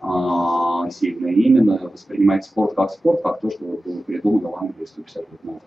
а, сильно, именно воспринимать спорт как спорт, как то, что было придумано в Англии 150 лет назад.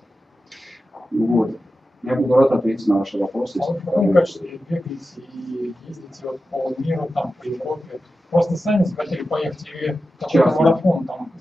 Вот. Я буду рад ответить на ваши вопросы. А в каком качестве бегаете и ездите вот по миру, там, по Европе? Просто сами захотели поехать или какой-то марафон там?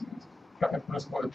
Как это происходит?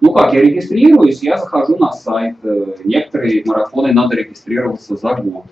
Ну как, я регистрируюсь, я захожу на сайт. Э, некоторые марафоны надо регистрироваться за год,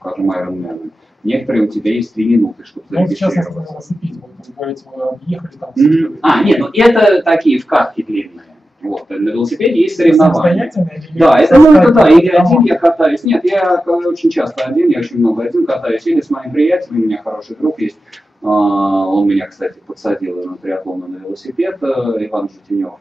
скажем, Ironman. Некоторые у тебя есть три минуты, чтобы ну, зарегистрироваться. Ну, сейчас на велосипеде, вы говорите, вы объехали там. Mm-hmm. А, нет, ну это такие вкатки длинные. Вот, на велосипеде есть соревнования. Да, это ну, это да, или один я катаюсь. Нет, я очень часто один, я очень много один катаюсь. Или с моим приятелем, у меня хороший друг есть. А, он меня, кстати, подсадил на триатлон на велосипед, э, Иван Жутенев.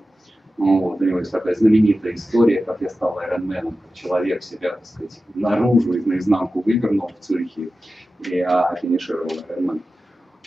Вот, у него есть такая знаменитая история, как я стал айронменом, как человек себя, так сказать, наружу и наизнанку вывернул в Цюрихе, и я финишировал айронмен.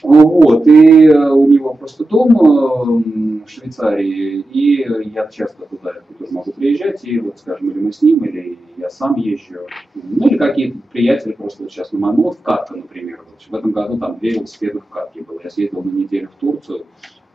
Вот, и э, у него просто дом э, в Швейцарии, и я часто туда тоже могу приезжать, и вот, скажем, или мы с ним, или я сам езжу, ну или какие-то приятели просто вот сейчас ну, вот в Катка, например, вот, в этом году там две велосипедных катки было, я съездил на неделю в Турцию,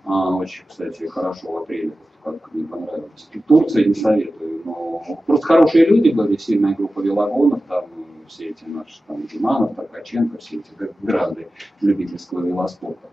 а, очень, кстати, хорошо в апреле, как мне понравилось. Турция не советую, но просто хорошие люди были, сильная группа велогонов, там все эти наши там Диманов, Ткаченко, все эти гранды любительского велоспорта.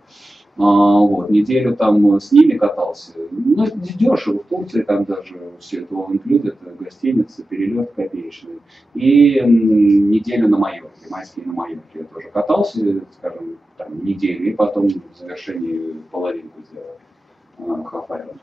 А, вот, неделю там с ними катался. Ну, это дешево, в Турции там даже все это included, гостиница, перелет копеечный. И м, неделю на Майорке, майские на Майорке я тоже катался, скажем, там неделю, и потом в завершении половинку сделал э, Хафайрон.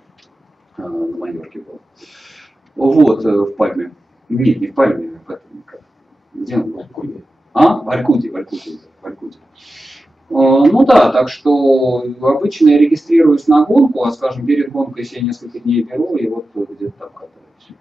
на Майорке был. Вот, в Пальме. Нет, не в Пальме, где он был? А? В Алькуте, в Алькуте, в Алькуте. Ну да, так что обычно я регистрируюсь на гонку, а скажем, перед гонкой я несколько дней беру и вот где-то там катаюсь.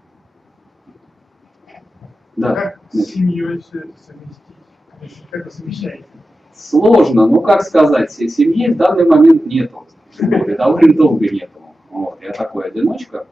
Да. Как с семьей все совместить? Как это совмещаете? Сложно, ну как сказать, семьи в данный момент нету. Довольно долго нету. Вот, я такой одиночка.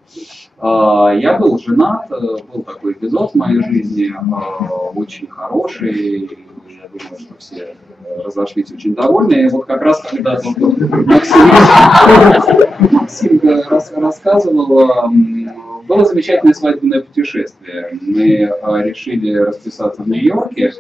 А, я был женат, э, был такой эпизод в моей жизни, а, очень хороший, я думаю, что все разошлись очень довольны. И вот как раз когда Максим, Максим рассказывал, было замечательное свадебное путешествие. Мы а, решили расписаться в Нью-Йорке,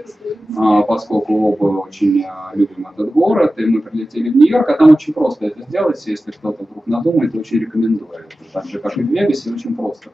а, поскольку оба очень а, любим этот город, и мы прилетели в Нью-Йорк, а там очень просто это сделать, если кто-то вдруг надумает, очень рекомендую. Так же, как и в Вегасе, очень просто.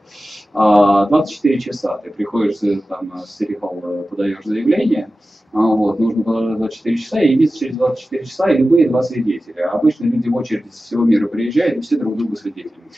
24 часа ты приходишь там, с Сирихал, подаешь заявление, вот, нужно было 24 часа, и явиться через 24 часа и любые два свидетеля. Обычно люди в очереди со всего мира приезжают, и все друг друга свидетелями.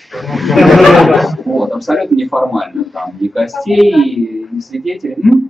Вот, абсолютно неформально, там, ни гостей, ни свидетелей.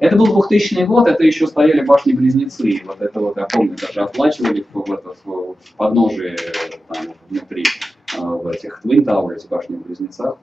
Это был 2000 год, это еще стояли башни-близнецы. Вот это вот, я помню, даже оплачивали в, в, там, внутри, э, в этих Twin Towers, башни-близнецах.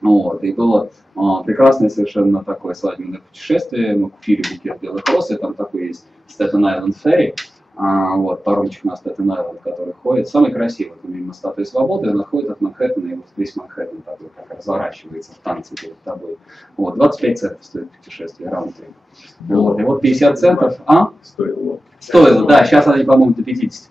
Вот, и было а, прекрасное совершенно такое свадебное путешествие. Мы купили букет белых роз, и там такой есть Staten Island Ferry, а, вот, паромчик на Staten Island, который ходит. Самый красивый, мимо статуи свободы, он отходит от Манхэттена, и вот весь Манхэттен такой, как разворачивается в танце перед тобой. Вот, 25 центов стоит путешествие, раунд-трип. Вот, и вот 50 центов, а? Стоило. Стоило, да, сейчас они, по-моему, до 50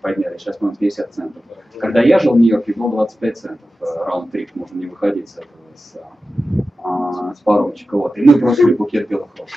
подняли, сейчас, по-моему, 50 центов. Когда я жил в Нью-Йорке, было 25 центов э, раунд-трип, можно не выходить с этого, с, а, с паромчика. Вот, и мы бросили букет белых роз.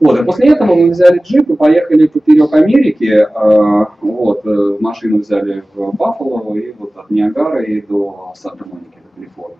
Вот, и после этого мы взяли джип и поехали поперек Америки. А, вот, э, машину взяли в Баффало и вот от Ниагары и до Санта-Моники, до Калифорнии.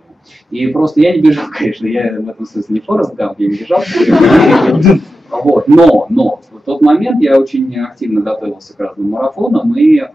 И просто я не бежал, конечно, я в этом смысле не Форест Гамп, я не бежал вот, но, но в тот момент я очень активно готовился к разным марафонам, и э,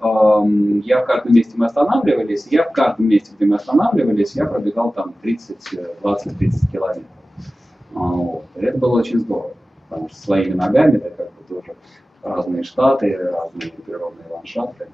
я в каждом месте мы останавливались, я в каждом месте, где мы останавливались, я пробегал там 30, 20-30 километров. А, вот. Это было очень здорово, потому что своими ногами, это как бы тоже разные штаты, разные природные ландшафты.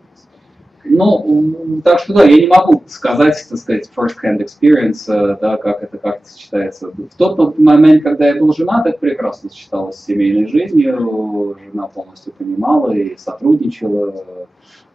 Ну, так что да, я не могу сказать, так сказать, first-hand experience, э, да, как это как это сочетается. В тот момент, когда я был женат, это прекрасно сочеталось с семейной жизнью, жена полностью понимала и сотрудничала,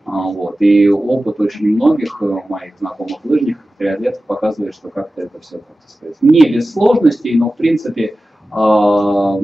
а, вот. И опыт очень многих э, моих знакомых лыжников, триатлетов показывает, что как-то это все, так сказать, не без сложностей, но в принципе, а,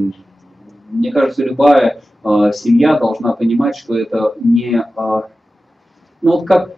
мне кажется, любая а, семья должна понимать, что это не но ну, вот как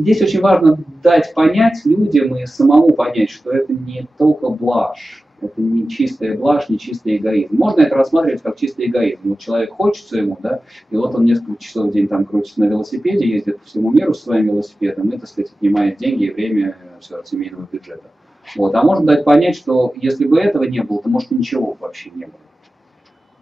здесь очень важно дать понять людям и самому понять, что это не только блажь, это не чистая блажь, не чистый эгоизм. Можно это рассматривать как чистый эгоизм. Вот человек хочется ему, да, и вот он несколько часов в день там крутится на велосипеде, ездит по всему миру с своим велосипедом и, так сказать, отнимает деньги и время все, от семейного бюджета. Вот. А можно дать понять, что если бы этого не было, то, может, ничего вообще не было.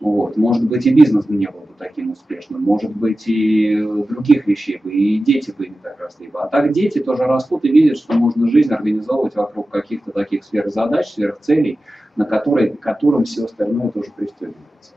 Вот. Может быть, и бизнес не был бы таким успешным, может быть, и других вещей бы, и дети бы не так росли бы. А так дети тоже растут и видят, что можно жизнь организовывать вокруг каких-то таких сверхзадач, сверхцелей, на которые, к которым все остальное тоже пристегивается.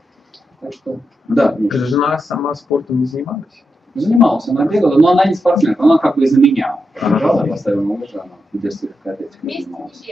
Так что, да. Жена сама спортом не занималась? Занималась, она бегала, но она не спортсменка, она как бы из-за меня. Пробежала, поставила на лыжи, она в детстве легкой атлетикой занималась.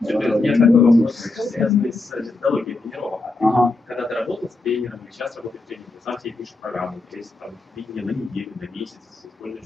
У меня такой вопрос, связанный с методологией тренировок. Ага. Когда ты работал с тренером, или сейчас работаешь тренером, ты сам себе пишешь программу, то есть там видение на неделю, на месяц, используешь.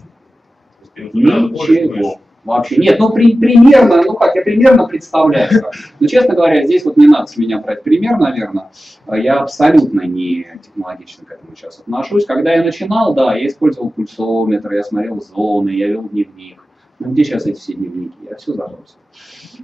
Ничего. Вообще нет, ну при, примерно, ну как, я примерно представляю. Но честно говоря, здесь вот не надо с меня брать пример, наверное. Я абсолютно не технологично к этому сейчас отношусь. Когда я начинал, да, я использовал пульсометр, я смотрел зоны, я вел дневник. Ну где сейчас эти все дневники? Я все забросил.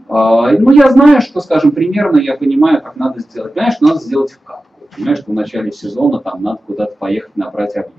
А, ну, я знаю, что, скажем, примерно я понимаю, как надо сделать. Понимаешь, надо сделать вкатку. Понимаешь, что в начале сезона там надо куда-то поехать набрать объем.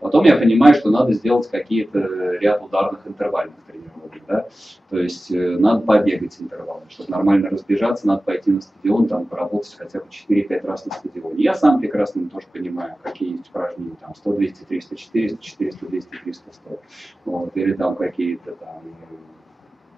Потом я понимаю, что надо сделать какие-то ряд ударных интервальных тренировок. Да? То есть э, надо побегать интервалы. Чтобы нормально разбежаться, надо пойти на стадион, там поработать хотя бы 4-5 раз на стадионе. Я сам прекрасно тоже понимаю, какие есть упражнения. Там 100, 200, 300, 400, 400, 200, 300, 100. Вот. Или там какие-то там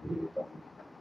или там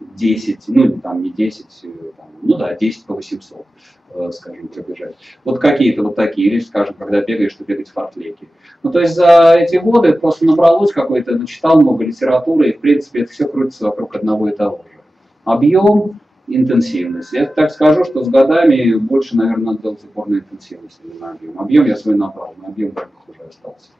10, ну там не 10, э, там, ну да, 10 по 800, э, скажем, пробежать. Вот какие-то вот такие, или, скажем, когда бегаешь, что бегать в фортлеке. Ну то есть за эти годы просто набралось какой-то, начитал много литературы, и в принципе это все крутится вокруг одного и того же. Объем, интенсивность. Я так скажу, что с годами больше, наверное, надо делать упор на интенсивность, а не на объем. Объем я свой набрал, на объем как уже остался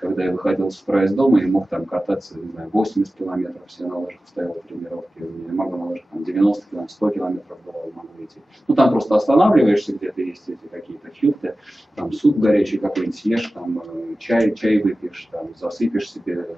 когда я выходил с утра из дома и мог там кататься, не знаю, 80 километров, все на лыжах стоял в тренировке, я могу на лыжах там 90 километров, 100 километров бывало, могу идти. Ну там просто останавливаешься, где-то есть эти какие-то фьюхты, там суп горячий какой-нибудь съешь, там э, чай, чай выпьешь, там засыпешь себе э,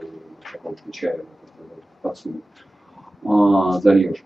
какого-то чая, подсунут, а, зальешь.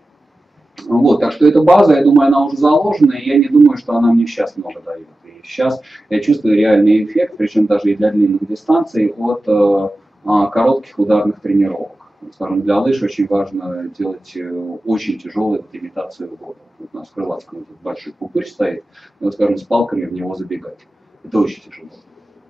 Вот, так что эта база, я думаю, она уже заложена, и я не думаю, что она мне сейчас много дает. Сейчас я чувствую реальный эффект, причем даже и для длинных дистанций, от э, а, коротких ударных тренировок. Скажем, для лыж очень важно делать э, очень тяжелую вот, имитацию года. Вот у нас в Крылатском этот большой пупырь стоит, и вот, скажем, с палками в него забегать. Это очень тяжело.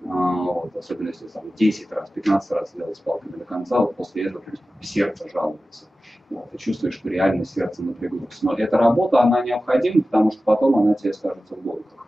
А, вот, особенно если там 10 раз, 15 раз делать с палками до конца, вот после этого сердце жалуется. Вот, ты чувствуешь, что реально сердце напряглось. Но эта работа, она необходима, потому что потом она тебе скажется в гонках.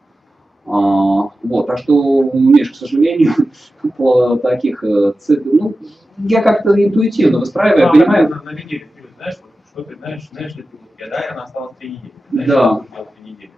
А, вот, так что, Миш, к сожалению, по таких э, циклах, ну, я как-то интуитивно выстраиваю, да, понимаю. На, на неделю, ты знаешь, что ты знаешь, знаешь ли ты, вот, я, да, она осталась три недели. Знаешь, да. Три недели.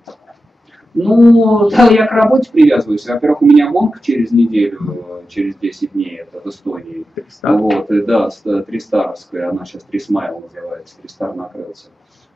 Ну, да, я к работе привязываюсь. Во-первых, у меня гонка через неделю, через 10 дней, это в Эстонии. Тристар. Вот, и да, Тристаровская, она сейчас Трисмайл называется, Тристар накрылся,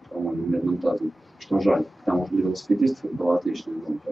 по-моему, медным тазом что жаль, потому что для велосипедистов была отличная гонка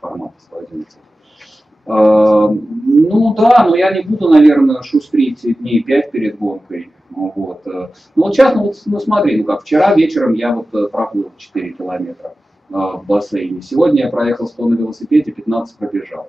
формата 111. А, ну да, но я не буду, наверное, шустрить дней 5 перед гонкой. Вот. Ну вот сейчас, ну, вот, ну смотри, ну как вчера вечером я вот э, проплыл 4 километра а, в бассейне. Сегодня я проехал 100 на велосипеде, 15 пробежал.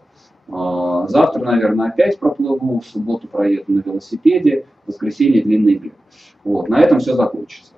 А, завтра, наверное, опять проплыву, в субботу проеду на велосипеде, в воскресенье длинный бег. Вот, на этом все закончится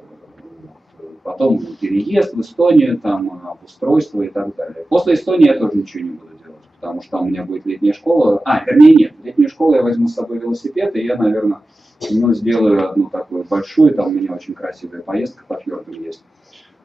потом переезд в Эстонию, там, обустройство и так далее. После Эстонии я тоже ничего не буду делать, потому что там у меня будет летняя школа. А, вернее, нет, летнюю школу я возьму с собой велосипед, и я, наверное, ну, сделаю одну такую большую, там у меня очень красивая поездка по фьордам есть,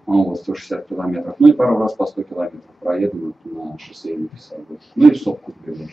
вот, 160 километров, ну и пару раз по 100 километров проеду на шоссейный писатель, ну и сопку сбегаю.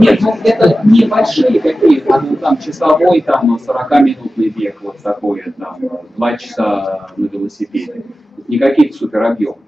Нет, ну это небольшие какие-то, ну там часовой, там 40-минутный бег, вот такой, там, два часа на велосипеде. Не какие-то супер объемы.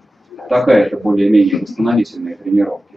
Такая это более-менее восстановительные тренировки.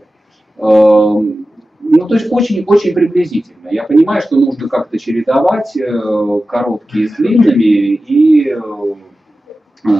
Эм, ну, то есть очень-очень приблизительно. Я понимаю, что нужно как-то чередовать э, короткие с длинными и э,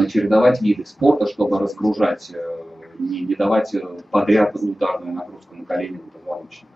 чередовать виды спорта, чтобы разгружать э, не, не давать э, подряд ударную нагрузку на колени, на позвоночник.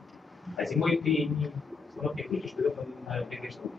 А зимой ты не?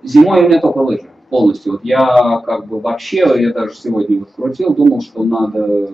Зимой у меня только лыжи полностью. Вот я как бы вообще, я даже сегодня вот крутил, думал, что надо...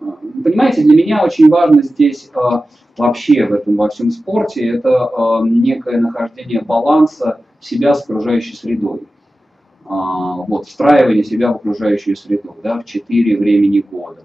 Э, понимаете, для меня очень важно здесь э, вообще в этом во всем спорте, это некое нахождение баланса себя с окружающей средой. Вот, встраивание себя в окружающую среду, да, в четыре времени года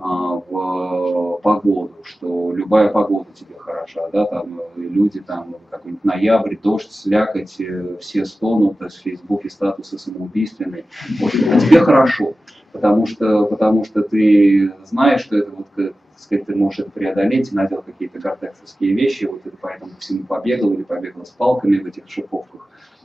а, в погоду, что любая погода тебе хороша, да, там э, люди там какой-нибудь ноябрь, дождь, слякоть, э, все стонут, в Фейсбуке статусы самоубийственные, вот, а тебе хорошо, потому что, потому что ты знаешь, что это вот, так сказать, ты можешь это преодолеть, надел какие-то гортексовские вещи, вот это поэтому всему побегал или побегал с палками в этих шиповках, а,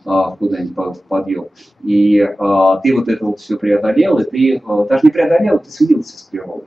куда-нибудь в подъем. И а, ты вот это вот все преодолел, и ты а, даже не преодолел, ты слился с природой.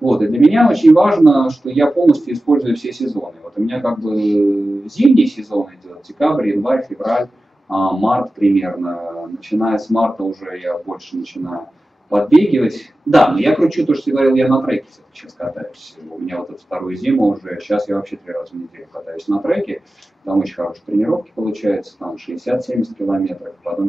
Вот, и для меня очень важно, что я полностью использую все сезоны. Вот у меня как бы зимний сезон идет, декабрь, январь, февраль, а, март примерно. Начиная с марта уже я больше начинаю подбегивать. Да, но я кручу то, что я говорил, я на треке сейчас катаюсь. У меня вот эту вторую зиму уже, сейчас я вообще три раза в неделю катаюсь на треке. Там очень хорошие тренировки получаются, там 60-70 километров, потом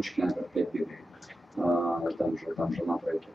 километров 5 бегаю. Там же, там же на треке.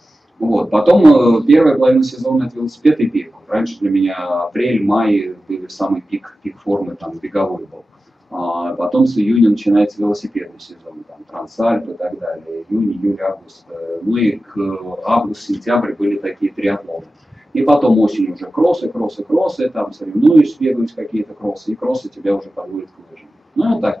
Вот. Потом э, первая половина сезона это велосипед и бег. Раньше для меня апрель, май были самый пик, пик формы, там беговой был. А потом с июня начинается велосипедный сезон, там Трансальп и так далее, июнь, июль, август. Ну и к август, сентябрь были такие триатлоны. И потом осенью уже кроссы, кроссы, кроссы, там соревнуешь, бегают какие-то кроссы, и кроссы тебя уже подводят к лыжам. Ну и так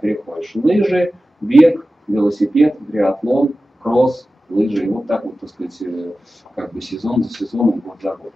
переходишь. Лыжи, бег, велосипед, триатлон, кросс, лыжи. И вот так вот, так сказать, э, как бы сезон за сезоном, год за годом.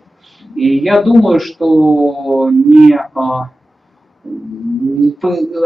И я думаю, что не, а,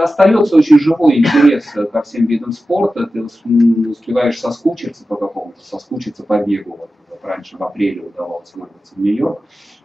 остается очень живой интерес ко всем видам спорта. Ты успеваешь соскучиться по какому-то, соскучиться по бегу. Вот, вот раньше в апреле удавалось вырваться в Нью-Йорк.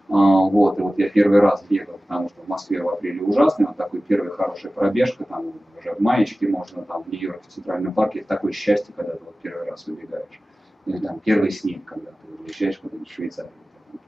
А, вот, и вот я первый раз бегал, потому что в Москве в апреле ужасный, вот такой первый хорошая пробежка, там уже в маечке можно, там в Нью-Йорке, в Центральном парке, это такое счастье, когда ты вот первый раз выбегаешь. Или там первый снег, когда ты уезжаешь куда-нибудь в Швейцарию,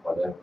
попадаешь.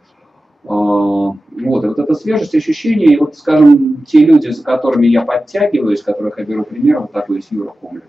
А, вот, и вот эта свежесть ощущения, и вот, скажем, те люди, за которыми я подтягиваюсь, которых я беру пример, вот такой есть Юра Комлев.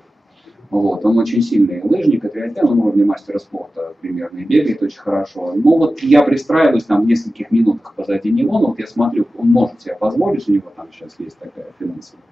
Вот, он очень сильный лыжник, и триатлон, он уровня мастера спорта примерно, и бегает очень хорошо. Но вот я пристраиваюсь там в нескольких минутах позади него, но вот я смотрю, он может себе позволить, у него там сейчас есть такая финансовая,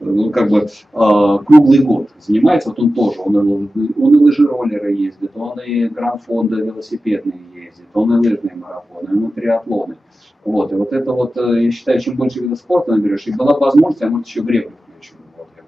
ну как бы э, круглый год занимается, вот он тоже, он, он и лыжи-роллеры ездит, он и гранд-фонды велосипедные ездит, он и лыжные марафоны, он и триатлоны. Вот, и вот это вот, э, я считаю, чем больше видов спорта наберешь, и была возможность, а может еще греблю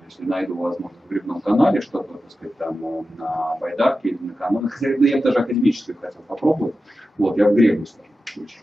если найду возможность в грибном канале, чтобы, так сказать, там э, на байдарке или на канале, хотя я бы даже академическую хотел попробовать, вот, я в греблю, скажем, случае.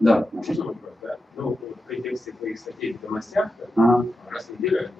Да. Можно вопрос, да? Ну, в контексте твоих статей в новостях, ага. раз в неделю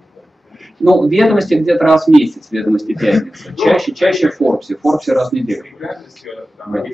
ну, ведомости где-то раз в месяц, ведомости пятница. Ну, чаще, чаще в Форбсе. В Форбсе раз в неделю. С регулярностью, там, да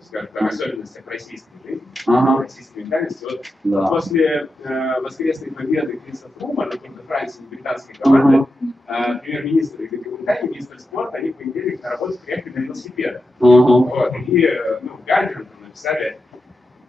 скажем так, особенностях российской жизни, ага. российской ментальности. Вот да. после э, воскресной победы Криса Фрума на Тур де Франции британской команды, ага. э, премьер-министр Великобритании, министр спорта, они в понедельник на работу приехали на велосипедах. Ага. Вот, и э, ну, Гардиан написали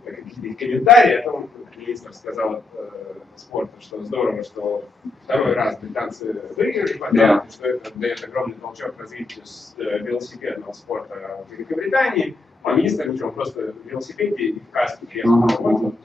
какие-то комментарии о том, как министр сказал э, спорту, что здорово, что второй раз британцы выиграли подряд, да. что это дает огромный толчок развитию э, велосипедного спорта в Великобритании. А министр ничего, просто в велосипеде и в каске работу.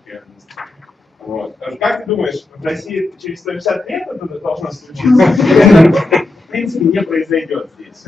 Вот. Как ты думаешь, в России через 150 лет это должно случиться? в принципе, не произойдет здесь.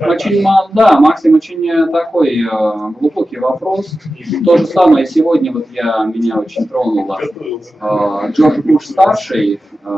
Очень, да, Максим, очень э, такой э, глубокий вопрос. То же самое сегодня, вот я, меня очень тронуло. Э, Джордж Буш старший, э,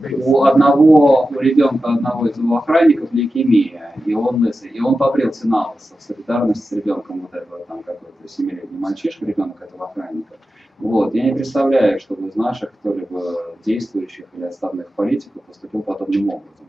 у одного, у ребенка одного из его охранников лейкемия, и он, и он побрился на лысо в солидарность с ребенком вот этого там какой-то семилетний мальчишка, ребенок этого охранника. Вот. Я не представляю, чтобы из наших кто-либо действующих или отставных политиков поступил подобным образом.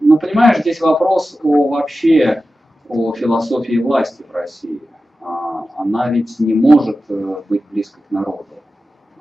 Ну, понимаешь, здесь вопрос о вообще о философии власти в России. А, она ведь не может э, быть близкой к народу.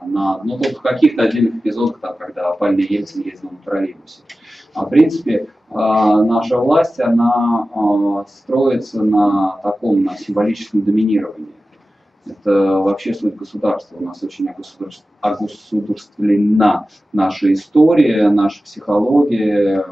Она, ну, только в каких-то отдельных эпизодах, там, когда опальный Ельцин ездил на троллейбусе. А в принципе, а, наша власть, она а, строится на таком, на символическом доминировании. Это вообще суть государства. У нас очень огосударствлена наша история, наша психология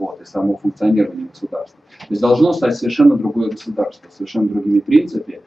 вот, и само функционирование государства. То есть должно стать совершенно другое государство, совершенно другими принципами,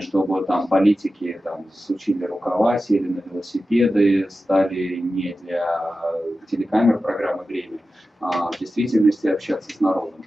чтобы там политики там, сучили рукава, сели на велосипеды, стали не для телекамер программы «Время», а в действительности общаться с народом.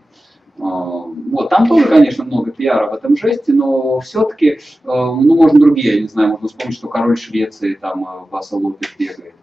А, вот, там тоже, конечно, много пиара в этом жесте, но все-таки, а, ну, можно другие, я не знаю, можно вспомнить, что король Швеции там а, Васа Лопес бегает,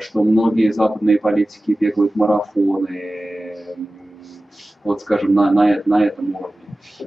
что многие западные политики бегают марафоны, вот, скажем, на, на, на этом уровне.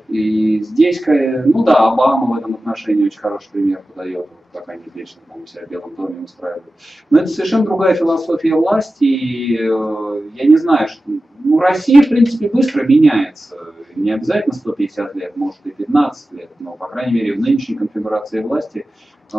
И здесь, ну да, Обама в этом отношении очень хороший пример подает, как они вечно там у себя в Белом доме устраивают. Но это совершенно другая философия власти, и э, я не знаю, что, ну, Россия, в принципе, быстро меняется. Не обязательно 150 лет, может и 15 лет, но, по крайней мере, в нынешней конфигурации власти э,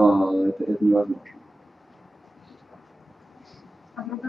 это, это невозможно. Власти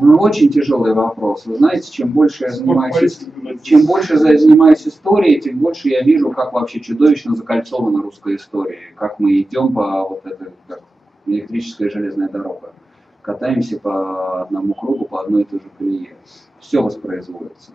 Ну, очень тяжелый вопрос. Вы знаете, чем больше я занимаюсь, чем больше я занимаюсь историей, тем больше я вижу, как вообще чудовищно закольцована русская история, как мы идем по вот этой как электрическая железная дорога. Катаемся по одному кругу, по одной и той же колее. Все воспроизводится.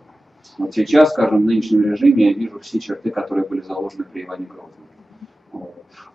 Вот сейчас, скажем, в нынешнем режиме я вижу все черты, которые были заложены при Иване Грозном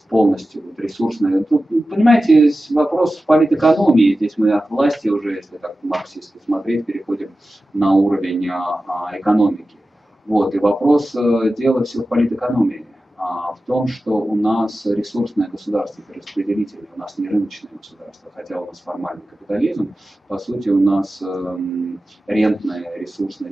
полностью вот, ресурсные. Тут, ну, понимаете, вопрос политэкономии. Здесь мы от власти уже, если так марксистски смотреть, переходим на уровень а, а, экономики. Вот, и вопрос, э, дело все в политэкономии. А, в том, что у нас ресурсное государство перераспределительное, у нас не рыночное государство, хотя у нас формальный капитализм, по сути у нас эм, рентное ресурсное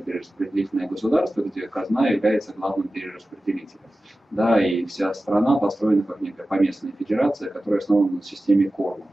перераспределительное государство, где казна является главным перераспределителем. Да, и вся страна построена как некая поместная федерация, которая основана на системе корма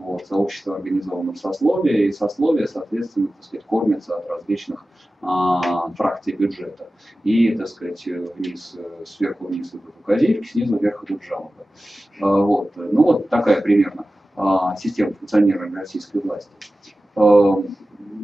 вот, сообщество организовано в сословие, и сословие, соответственно, так сказать, кормится от различных а, фракций бюджета. И, так сказать, вниз, сверху вниз идут указельки, снизу вверх идут жалобы. А, вот. Ну вот такая примерно а, система функционирования российской власти. А,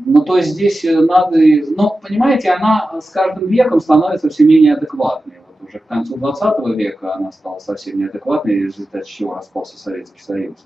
ну, то есть здесь надо, ну, понимаете, она с каждым веком становится все менее адекватной. Уже к концу 20 века она стала совсем неадекватной, в результате чего распался Советский Союз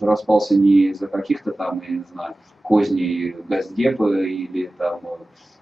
он распался не из-за каких-то там, я не знаю, козней Газдепа или там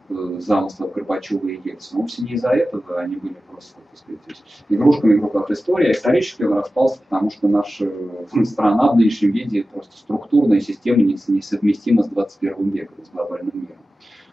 э, замыслов Горбачева и Ельцина. Вовсе не из-за этого, они были просто, так сказать, игрушками в руках истории. А исторически он распался, потому что наша э, страна в нынешнем виде просто структурная система несовместима с 21 веком, с глобальным миром.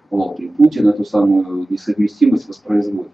Вот. И Путин эту самую несовместимость воспроизводит.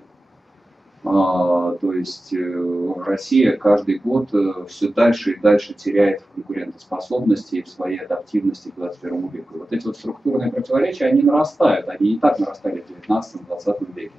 А, то есть э, Россия каждый год э, все дальше и дальше теряет в конкурентоспособности и в своей адаптивности к 21 веку. Вот эти вот структурные противоречия, они нарастают, они и так нарастали в 19-20 веке.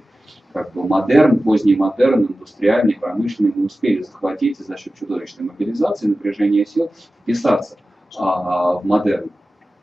Как бы модерн, поздний модерн, индустриальный, промышленный мы успели захватить за счет чудовищной мобилизации, напряжения сил вписаться а, в модерн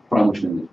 промышленный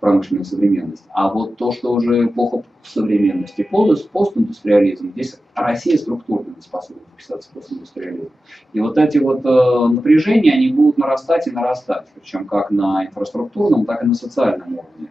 промышленную современность. А вот то, что уже эпоха современности, пост, постиндустриализм, здесь Россия структурно не способна вписаться в постиндустриализм. И вот эти вот э, напряжения, они будут нарастать и нарастать, причем как на инфраструктурном, так и на социальном уровне.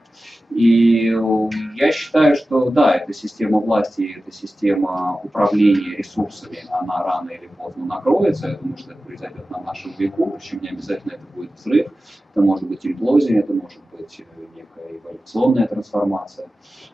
И э, я считаю, что да, эта система власти, эта система управления ресурсами, она рано или поздно накроется. Я думаю, что это произойдет на нашем веку, причем не обязательно это будет взрыв, это может быть имплозия, это может быть э, некая эволюционная трансформация.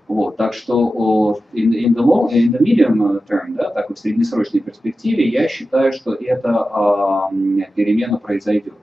Вот, так что in, in, the long, in the medium term, да, так в среднесрочной перспективе, я считаю, что эта перемена произойдет.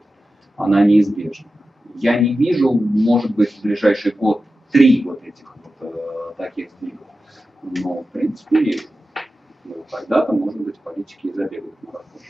Она неизбежна. Я не вижу, может быть, в ближайший год три вот этих вот э, таких сдвигов. Но, в принципе. Ну, когда-то, может быть, политики и забегают марафон.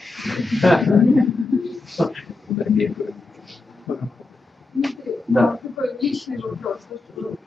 Да. Такой личный вопрос.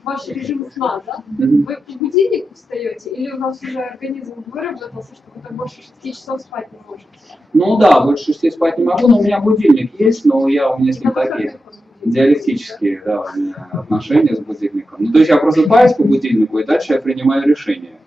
Ваш режим сна, да? Вы по будильнику встаете или у вас уже организм выработался, что вы там больше 6 часов спать не можете? Ну да, больше 6 спать не могу, но у меня будильник есть, но я у меня с ним такие диалектические да, отношения с будильником. Ну, то есть я просыпаюсь по будильнику, и дальше я принимаю решение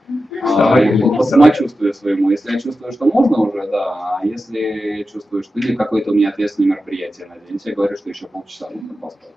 а, по самочувствию своему. Если я чувствую, что можно уже, да, а если чувствую, что или какое-то у меня ответственное мероприятие на день, я говорю, что еще полчаса нужно поспать.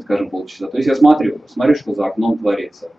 Скажем, полчаса. То есть я смотрю, смотрю, что за окном творится.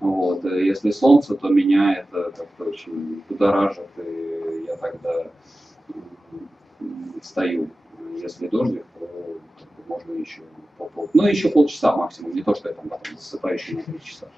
Вот. Если солнце, то меня это как-то очень будоражит, и я тогда встаю. Если дождик, то можно еще пол, пол, ну еще полчаса максимум, не то, что я там потом засыпающий на 3 часа.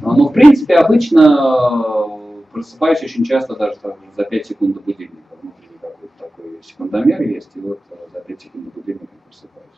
Но в принципе обычно э, просыпаюсь очень часто даже за 5 секунд до будильника. Внутренний какой-то такой секундомер есть, и вот э, за 5 секунд до будильника просыпаюсь.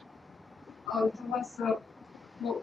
А вот у вас э, ну,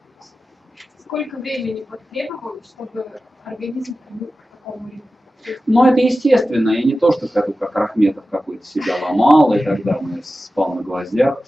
сколько времени потребовалось, чтобы организм привык к такому ритму? Ну, это естественно, и не то, что как, как Рахметов какой-то себя ломал, и тогда мы спал на гвоздях.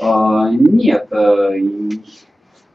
А, нет, э,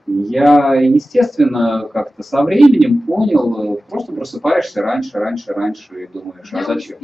я, естественно, как-то со временем понял, просто просыпаешься раньше, раньше, раньше и думаешь, а зачем?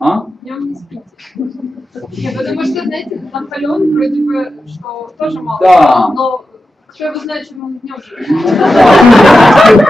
А? Днем не спите. Нет, потому что, знаете, Наполеон вроде бы, что тоже мало да. но кто его знает, чем он днем живет.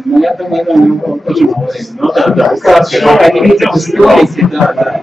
Ну, я думаю, да, у тоже. Ну да, да, пока не видят историки, да, да.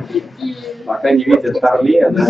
Пока не видят Торле, да.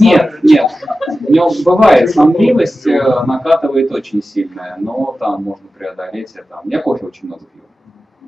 Нет, нет. В нем бывает сонливость, э, накатывает очень сильная, но там можно преодолеть это. Я кофе очень много пью.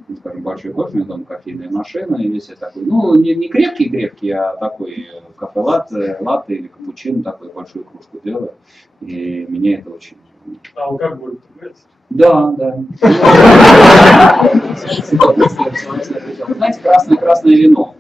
Ну, скажем, большой кофе, у меня дома кофейная машина, и весь такой, ну, не, не крепкий-крепкий, а такой кафе-латте, латте или капучино, такую большую кружку делаю, и меня это очень... А алкоголь да, да. Знаете, красное-красное вино.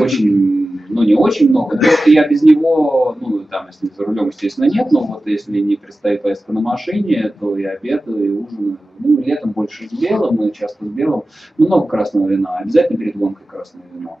Очень, ну не очень много, но это я без него, ну, там, если за рулем, естественно, нет, но вот если не предстоит поездка на машине, то и обедаю, и ужинаю. Ну, летом больше с белым, и часто с белым. Много красного вина, обязательно перед гонкой красное вино.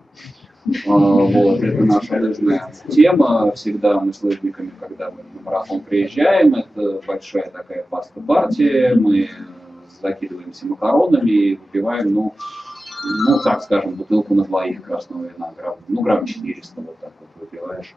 А, вот, это наша лыжная тема. Всегда мы с лыжниками, когда мы на марафон приезжаем, это большая такая паста-партия, мы закидываемся макаронами и выпиваем, ну, ну, так скажем, бутылку на двоих красного вина, грамм, ну, грамм 400 вот так вот выпиваешь.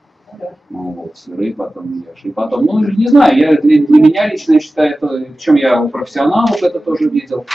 Ну, вот, сыры потом ешь. И потом, ну, не знаю, я, для, для меня лично я считаю, это, чем я у профессионалов это тоже видел,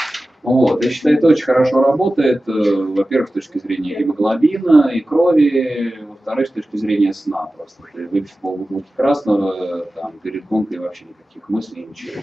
вот. Я считаю, это очень хорошо работает, э, во-первых, с точки зрения гемоглобина и крови, во-вторых, с точки зрения сна. Просто ты выпив полбутылки красного, там, перед гонкой вообще никаких мыслей, ничего.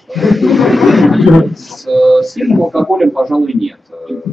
С э, сильным алкоголем, пожалуй, нет.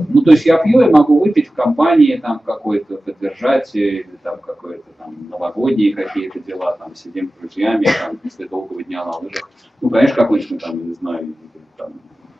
Ну, то есть я пью и могу выпить в компании там какой-то поддержать или там какой-то там новогодние какие-то дела, там сидим с друзьями, там, после долгого дня на лыжах. Ну, конечно, какой-нибудь там, не знаю, там,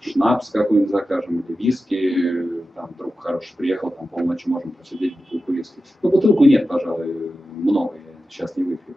шнапс какой-нибудь закажем, или виски, там друг хороший приехал, там полночи можем посидеть, бутылку виски. Ну, бутылку нет, пожалуй, много, я сейчас не выпью.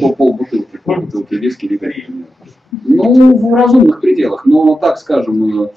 Пол, пол, бутылки, пол бутылки виски нет. Ну, в разумных пределах, но так скажем,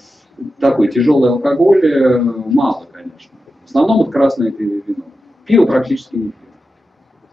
такой тяжелый алкоголь э, мало, конечно. В основном это красное вино. Пиво практически не пью.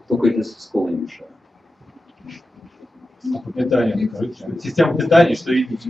Только это с колой мешаю. Питание. Система питания, что едите?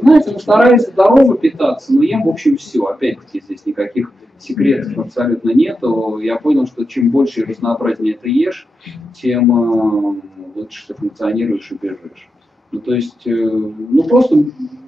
Знаете, ну, стараюсь здорово питаться, но ем, в общем, все. Опять-таки, здесь никаких секретов абсолютно нету. Я понял, что чем больше и разнообразнее ты ешь, тем э, лучше ты функционируешь и бежишь. Ну, то есть, э, ну, просто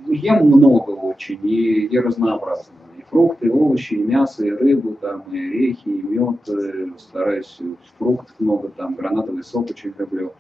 ем много очень и, и разнообразно. И фрукты, и овощи, и мясо, и рыбу, там, и орехи, и мед. Э, стараюсь фруктов много, там, гранатовый сок очень люблю.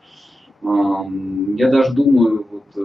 Я даже думаю, вот э,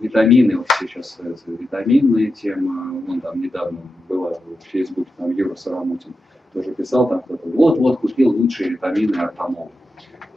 витамины, вот сейчас витаминные темы, вон там недавно была в Фейсбуке, там Юра Сарамутин тоже писал, там кто-то, вот-вот купил лучшие витамины Артамол.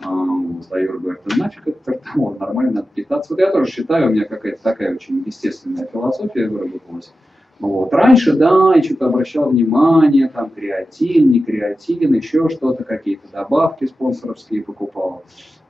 А Юра говорит, ну нафиг этот Артамол, нормально надо питаться. Вот я тоже считаю, у меня какая-то такая очень естественная философия выработалась. Вот. Раньше, да, я что-то обращал внимание, там креатин, не креатин, еще что-то, какие-то добавки спонсоровские покупал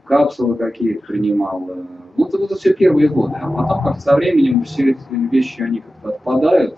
капсулы какие-то принимал. Ну, это, это все первые годы. А потом, как со временем, все эти вещи, они как-то отпадают.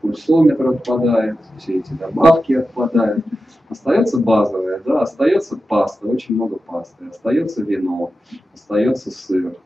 Пульсометр отпадает, все эти добавки отпадают. Остается базовое, да, остается паста, очень много пасты, остается вино, остается сыр.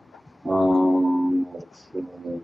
А, вот. Э,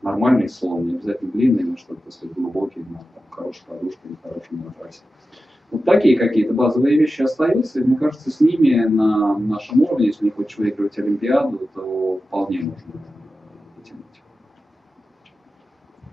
нормальный сон, не обязательно длинный, но чтобы, сказать, глубокий, на там, хорошей подушке или хорошем матрасе. Вот такие какие-то базовые вещи остаются, и мне кажется, с ними на нашем уровне, если не хочешь выигрывать Олимпиаду, то вполне можно потянуть.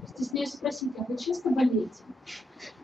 Стесняюсь спросить, а вы часто болеете?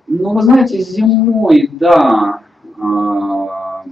Ну, вы знаете, зимой, да, а,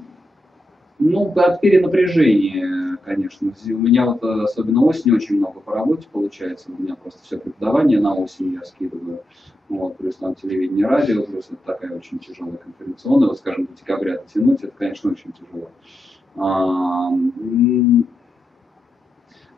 ну, от перенапряжения, конечно. У меня вот особенно осенью очень много по работе получается. У меня просто все преподавание на осень я скидываю. Вот, плюс там телевидение, радио, плюс это такая очень тяжелая конференционная. Вот, скажем, до декабря дотянуть, это, конечно, очень тяжело. А,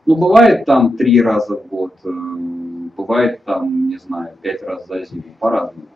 ну, бывает там три раза в год, э, бывает там, не знаю, пять раз за зиму, по-разному.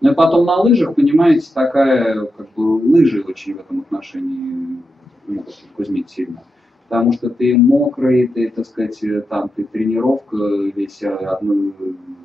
Ну и потом на лыжах, понимаете, такая, как бы, лыжи очень в этом отношении могут кузмить сильно. Потому что ты мокрый, ты, так сказать, там, ты тренировка, весь одну,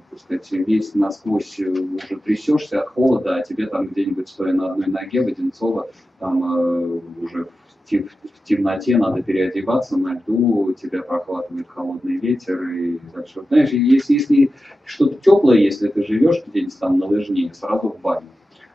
так сказать, весь насквозь уже трясешься от холода, а тебе там где-нибудь стоя на одной ноге в Одинцово, там э, уже в темноте надо переодеваться на льду, тебя прохватывает холодный ветер. И, так что, знаешь, если, если что-то теплое, если ты живешь где-нибудь там на лыжне, сразу в баню.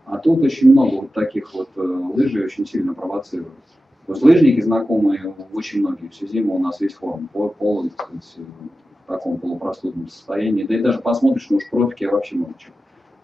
А тут очень много вот таких вот э, лыжей очень сильно провоцируют. То есть лыжники знакомые, очень многие, всю зиму у нас весь форм полон, так сказать, в таком полупростудном состоянии. Да и даже посмотришь, ну уж профики я вообще молчу.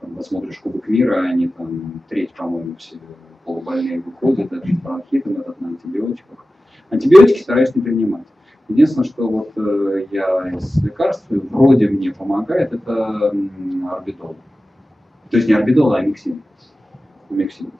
Там, посмотришь Кубок мира, они там треть, по-моему, все полубольные выходят, это с бронхитом, этот на антибиотиках. Антибиотики стараюсь не принимать. Единственное, что вот э, я из лекарств вроде мне помогает, это орбидол. То есть не орбидол, а миксин. Миксин.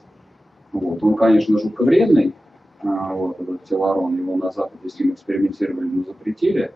Вот. Он, конечно, жутко вредный, а, вот, этот телорон, его на Западе с ним экспериментировали, но запретили.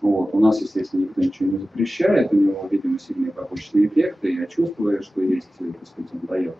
Вот. У нас, естественно, никто ничего не запрещает, у него, видимо, сильные побочные эффекты, я чувствую, что есть, так сказать, он дает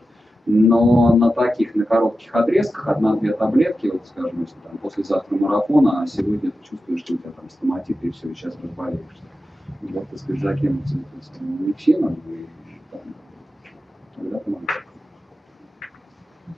Но на таких, на коротких отрезках, одна-две таблетки, вот скажем, если там послезавтра марафона, а сегодня ты чувствуешь, что у тебя там стоматит, и все, и сейчас разболеешься. Вот, так сказать, закинуться миксином, и там, тогда помогает.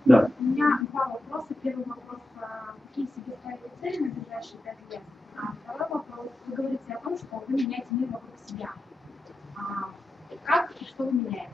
Да. У меня два вопроса. Первый вопрос, какие себе ставите цели на ближайшие пять лет? А второй вопрос, вы говорите о том, что вы меняете мир вокруг себя. А как и что вы меняете?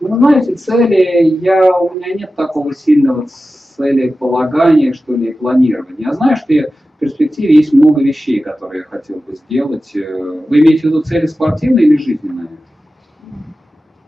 Ну, знаете, цели, я, у меня нет такого сильного цели полагания, что ли, планирования. Я знаю, что я, в перспективе есть много вещей, которые я хотел бы сделать. Э, вы имеете в виду цели спортивные или жизненные?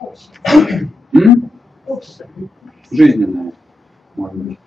Общее. Может быть.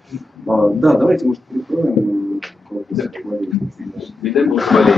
А, да, давайте, может, прикроем. Видать, будет болеть.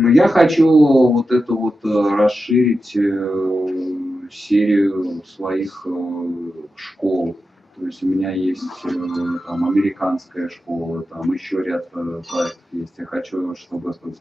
Ну, я хочу вот эту вот э, расширить э, серию своих э, школ. То есть у меня есть там американская школа, там еще ряд проектов есть. Я хочу, чтобы это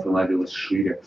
становилось шире.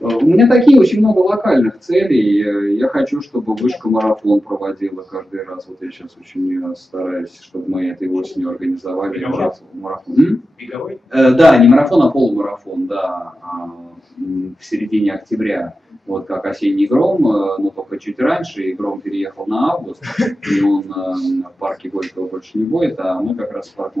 У меня такие очень много локальных целей. Я хочу, чтобы вышка марафон проводила каждый раз. Вот я сейчас очень стараюсь, чтобы мы этой осенью организовали марафон. Беговой? Э, да, не марафон, а полумарафон, да, а, в середине октября. Вот как осенний гром, э, но только чуть раньше, и гром переехал на август, и он э, в парке Горького больше не будет, а мы как раз в парке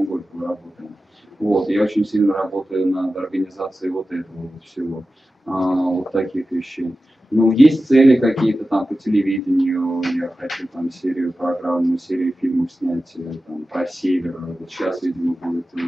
Горького работаем. Вот, я очень сильно работаю над организацией вот этого вот всего. А, вот таких вещей. Ну, есть цели какие-то там по телевидению, я хочу там серию программ, серию фильмов снять э, там, про север. Вот сейчас, видимо, будет э,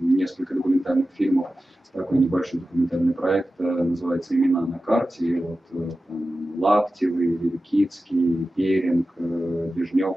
несколько документальных фильмов, такой небольшой документальный проект, э, называется «Имена на карте». И вот там, Лаптевый, Великицкий, Беринг, Вижнев,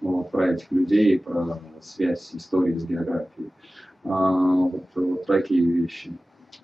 вот, про этих людей, про связь истории с географией. А, вот, вот такие вещи.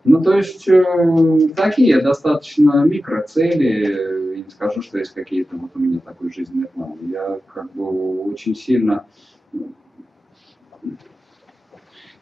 Ну, то есть, э, такие достаточно микроцели. Я не скажу, что есть какие-то, вот у меня такой жизненный план. Я как бы очень сильно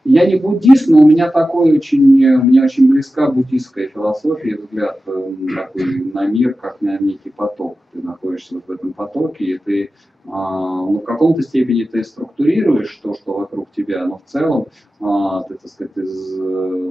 я не буддист, но у меня такой очень, мне очень близка буддистская философия, взгляд э, такой на мир, как на некий поток. Ты находишься вот в этом потоке, и ты а, ну, в каком-то степени ты структурируешь то, что вокруг тебя, но в целом а, ты, так сказать, ты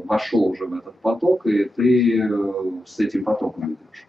вошел уже в этот поток, и ты э, с этим потоком идешь.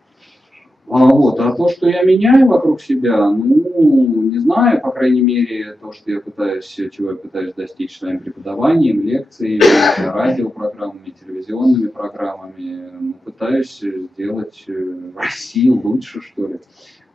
А, вот. а то, что я меняю вокруг себя, ну, не знаю, по крайней мере, то, что я пытаюсь, чего я пытаюсь достичь своим преподаванием, лекциями, радиопрограммами, телевизионными программами, ну, пытаюсь сделать э, Россию лучше, что ли.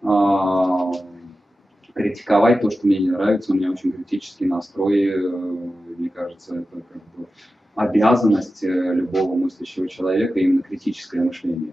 А, критиковать то, что мне не нравится, у меня очень критический настрой, э, мне кажется, это как бы обязанность э, любого мыслящего человека, именно критическое мышление.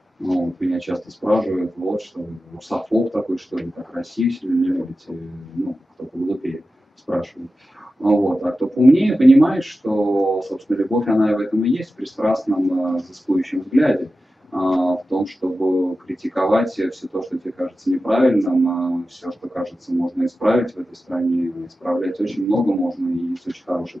Ну, вот меня часто спрашивают, вот что, русофоб такой, что ли, так Россию сильно любите, ну, кто поглупее спрашивает. Ну, вот. А кто поумнее, понимает, что, собственно, любовь, она в этом и есть, в пристрастном, взыскующем взгляде, а, в том, чтобы критиковать все то, что тебе кажется неправильным, а все, что кажется можно исправить в этой стране, исправлять очень много можно, и есть очень хороший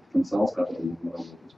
потенциал, с которым можно работать.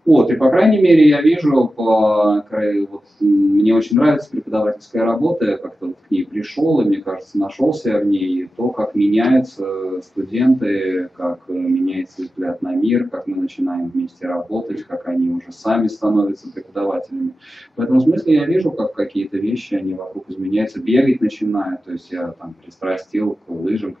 Вот, и по крайней мере я вижу, по, вот, мне очень нравится преподавательская работа, я как-то вот к ней пришел, и мне кажется, нашелся в ней то, как меняются студенты, как меняется взгляд на мир, как мы начинаем вместе работать, как они уже сами становятся преподавателями. В этом смысле я вижу, как какие-то вещи, они вокруг изменяются, бегать начинают, то есть я там пристрастил к лыжам, к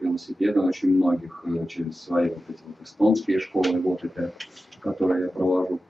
велосипеду очень многих э, через свои вот эти вот эстонские школы, вот это, которые я провожу.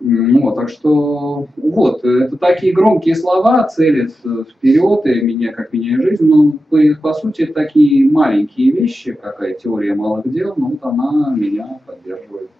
Ну, так что вот, это такие громкие слова, целят вперед, и меня, как меняет жизнь, но по, по сути это такие маленькие вещи, какая теория малых дел, но вот она меня поддерживает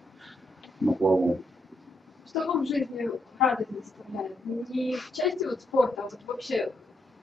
на плаву. Что вам в жизни радость доставляет? Не в части вот спорта, а вот вообще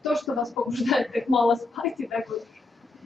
то, что вас побуждает так мало спать и так вот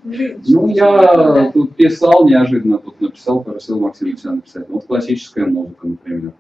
Жизнь, ну, я тут писал неожиданно, тут написал, попросил Максима написать. Вот классическая музыка, например.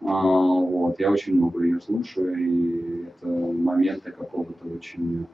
А, вот, я очень много ее слушаю, и это моменты какого-то очень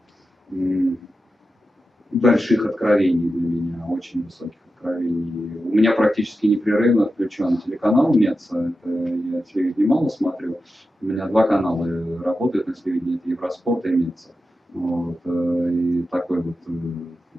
больших откровений для меня, очень высоких откровений. У меня практически непрерывно включен телеканал МЕЦа, это я телевидение мало смотрю. У меня два канала работают на телевидении, это Евроспорт и МЕЦа. Вот, э, и такой вот, э,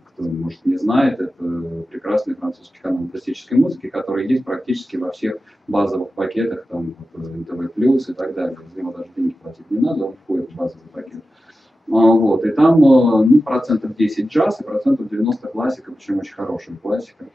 кто, может, не знает, это прекрасный французский канал классической музыки, который есть практически во всех базовых пакетах, там, вот, НТВ+, и так далее. За него даже деньги платить не надо, он входит в базовый пакет. А, вот, и там ну, процентов 10 джаз и процентов 90 классика, причем очень хорошая классика.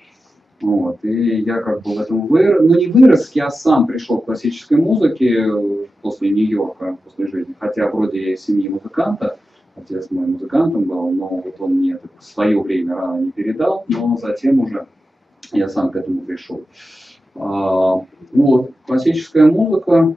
Вот, и я как бы в этом вырос, ну не вырос, я сам пришел к классической музыке после Нью-Йорка, после жизни, хотя вроде я из семьи музыканта, отец мой музыкантом был, но вот он мне это свое время рано не передал, но затем уже я сам к этому пришел. А, вот, классическая музыка,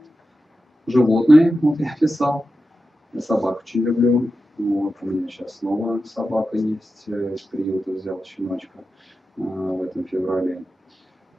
животные, вот я писал, я собак очень люблю, вот, у меня сейчас снова собака есть, из приюта взял щеночка а, в этом феврале.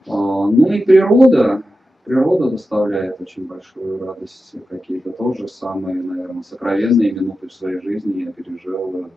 А, ну и природа, природа доставляет очень большую радость. Какие-то тоже самые, наверное, сокровенные минуты в своей жизни я пережил э,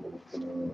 вот, э,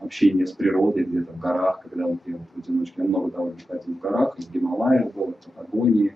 общение с природой где-то в горах, когда вот я вот в одиночке, я много довольно ходил в горах, в Гималаях был, в Патагонии,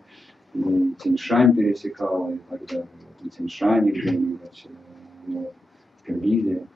ну, Тиньшань пересекал и так далее, вот, в Тиньшане где-нибудь, вот, в Киргизии.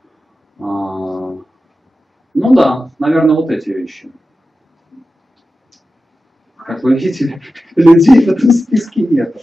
А, ну да, наверное, вот эти вещи. Как вы видите, людей в этом списке нет.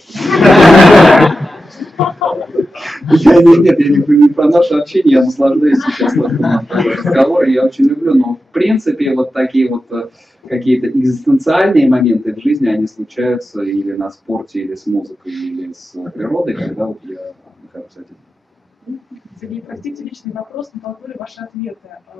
Я не, нет, я не, не про наше общение, я наслаждаюсь сейчас разговором, я очень люблю, но в принципе вот такие вот э, какие-то экзистенциальные моменты в жизни, они случаются или на спорте, или с музыкой, или с природой, когда вот я нахожусь один. Сергей, простите личный вопрос, но толкнули ваши ответы. Э,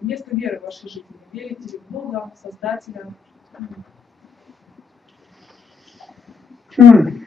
место веры в вашей жизни. Верите ли в Бога, в Создателя? Хм.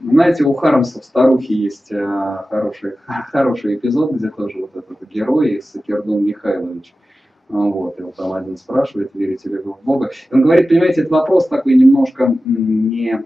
Знаете, у Хармса в «Старухе» есть э, хороший, хороший эпизод, где тоже вот этот герой, Сакердун Михайлович. И вот там один спрашивает, верите ли вы в Бога. Он говорит, понимаете, этот вопрос такой немножко не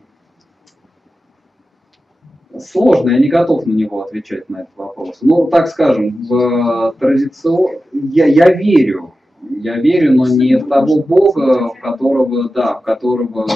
сложный, я не готов на него отвечать на этот вопрос. Ну, так скажем, в традицион... я, я верю, я верю, но не в того Бога, в которого, да, в которого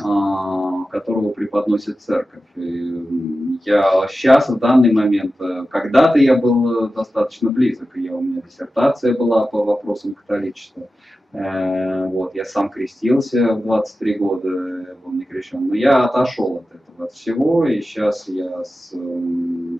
а, которого преподносит церковь. И я сейчас, в данный момент, э, когда-то я был достаточно близок, я, у меня диссертация была по вопросам католичества. Э, вот, я сам крестился в 23 года, был не крещен, но я отошел от этого, от всего, и сейчас я, с,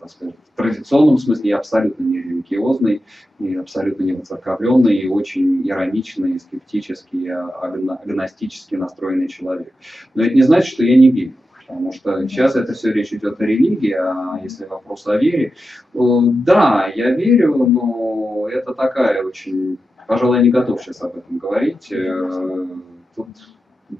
так сказать, в традиционном смысле я абсолютно не религиозный, и абсолютно не воцерковленный, и очень ироничный, скептический, агностически настроенный человек. Но это не значит, что я не верю. Потому что сейчас это все речь идет о религии, а если вопрос о вере, да, я верю, но это такая очень Пожалуй, не готов сейчас об этом говорить. Э, тут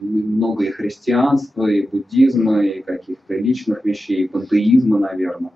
много и христианства, и буддизма, и каких-то личных вещей, и пантеизма, наверное.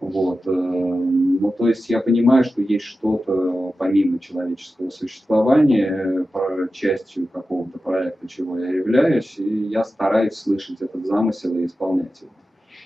Вот. Э, ну, то есть я понимаю, что есть что-то помимо человеческого существования, частью какого-то проекта, чего я являюсь, и я стараюсь слышать этот замысел и исполнять его.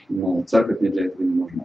Но церковь мне для этого не нужна.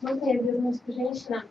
Можно я вернусь к женщинам?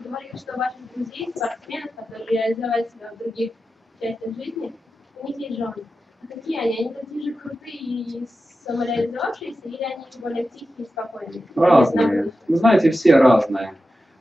Говорили, что ваших друзей, спортсменов, которые реализовали себя в других частях жизни, у них есть жены. А какие они? Они такие же крутые и самореализовавшиеся, или они более тихие и спокойные? Разные. Вы знаете, все разные.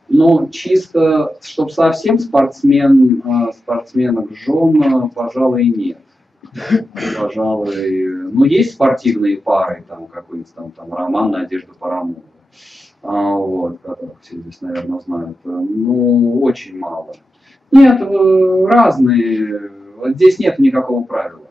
Но чисто, чтобы совсем спортсмен, э, спортсменок жен, пожалуй, нет. Пожалуй, ну есть спортивные пары, там какой-нибудь там, там Роман, Надежда Парамонова а, вот, которых все здесь, наверное, знают, ну, очень мало. Нет, э, разные, здесь нет никакого правила.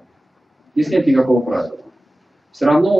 Здесь нет никакого правила все равно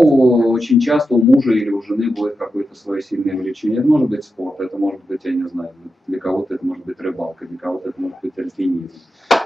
очень часто у мужа или у жены будет какое-то свое сильное увлечение. Это может быть спорт, это может быть, я не знаю, для кого-то это может быть рыбалка, для кого-то это может быть альпинизм,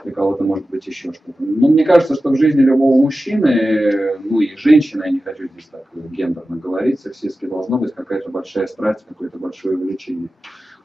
для кого-то может быть еще что-то. Но мне кажется, что в жизни любого мужчины, ну и женщины, я не хочу здесь так гендерно говорить, сексистски, должна быть какая-то большая страсть, какое-то большое увлечение.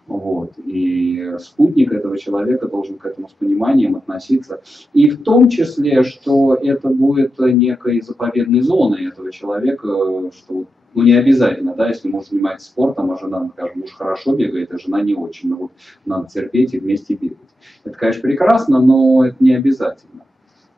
Вот. И спутник этого человека должен к этому с пониманием относиться. И в том числе, что это будет некой заповедной зоной этого человека, что Ну, не обязательно, да, если муж занимается спортом, а жена, скажем, муж хорошо бегает, а жена не очень, но вот надо терпеть и вместе бегать. Это, конечно, прекрасно, но это не обязательно.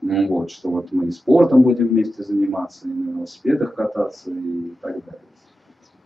Ну, вот, что вот мы и спортом будем вместе заниматься, и на велосипедах кататься и так далее.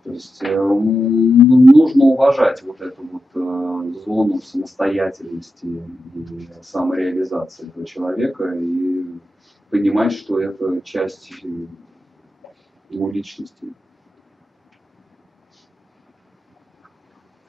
То есть э, нужно уважать вот эту вот э, зону самостоятельности и самореализации этого человека и понимать, что это часть его личности.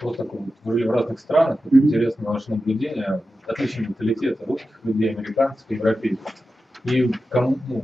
Вот такой вот. Вы жили в разных странах. Mm-hmm. Интересно ваше наблюдение. Отличие менталитета русских людей, американцев, европейцев. И кому, ну,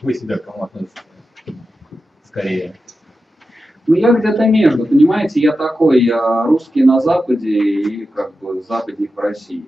вы себя к кому относите? Скорее. Ну, я где-то между, понимаете, я такой, я русский на Западе и как бы западник в России.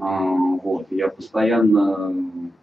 А, вот, я постоянно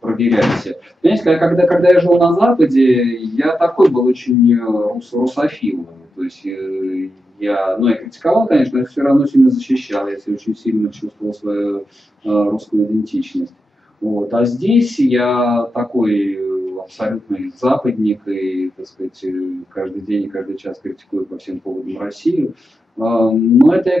проверяю все. Понимаете, когда, когда я жил на Западе, я такой был очень э, рус, русофил. То есть э, я, ну, я критиковал, конечно, но все равно сильно защищал, я очень сильно чувствовал свою э, русскую идентичность. Вот. А здесь я такой абсолютный западник и, так сказать, каждый день и каждый час критикую по всем поводам Россию. А, но это я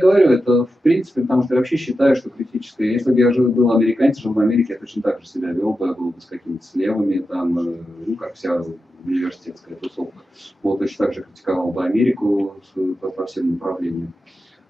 говорю, это в принципе, потому что я вообще считаю, что критическое, если бы я жил, был американец, жил в Америке, я точно так же себя вел бы, я был бы с какими-то слевами, там, э, ну, как вся университетская тусовка. Вот, точно так же критиковал бы Америку по, по всем направлениям.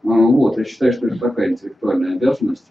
А, вот, я считаю, что это такая интеллектуальная обязанность.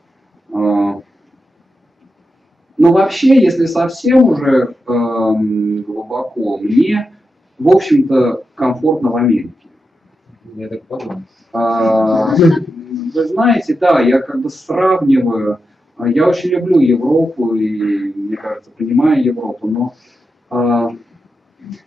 Но вообще, если совсем уже эм, глубоко, мне, в общем-то, комфортно в Америке. Я так подумал. А, вы знаете, да, я как бы сравниваю. Я очень люблю Европу и, мне кажется, понимаю Европу, но а,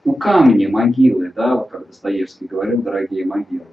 ну, камни, могилы, да, вот как Достоевский говорил, дорогие могилы.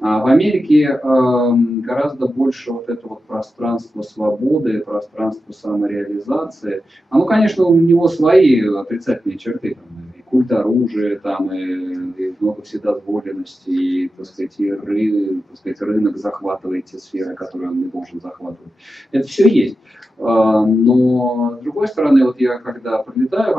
А в Америке э, гораздо больше вот это вот пространство свободы, пространство самореализации. Оно, конечно, у него свои отрицательные черты. Там, культ оружия, там, и, и много вседозволенности, и, так сказать, и ры, так сказать, рынок захватывает те сферы, которые он не должен захватывать. Это все есть. А, но, с другой стороны, вот я когда прилетаю в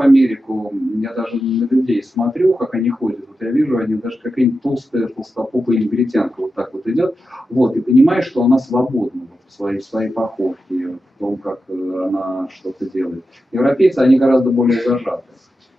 Америку, я даже на людей смотрю, как они ходят. Вот я вижу, они даже какая-нибудь толстая, толстопупая негритянка вот так вот идет. Вот, и понимаешь, что она свободна вот, в своей, в своей походке, в том, как э, она что-то делает. Европейцы, они гораздо более зажаты.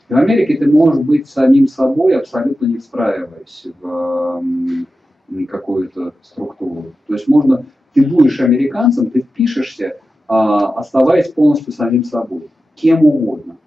И в Америке ты можешь быть самим собой, абсолютно не встраиваясь в какую-то структуру. То есть можно, ты будешь американцем, ты впишешься, а, оставаясь полностью самим собой, кем угодно.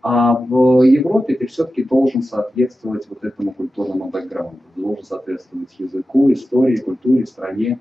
А в Европе ты все-таки должен соответствовать вот этому культурному бэкграунду, должен соответствовать языку, истории, культуре, стране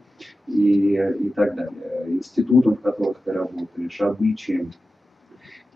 и, и так далее, институтам, в которых ты работаешь, обычаям.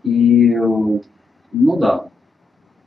И, ну да,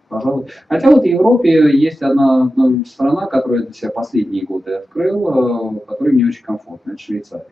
пожалуй. Хотя вот в Европе есть одна, одна страна, которую я для себя последние годы открыл, которая мне очень комфортна, это Швейцария.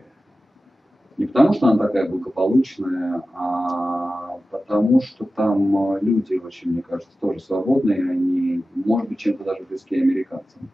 Не потому, что она такая благополучная, а потому, что там люди очень, мне кажется, тоже свободные, они, может быть, чем-то даже близкие американцам.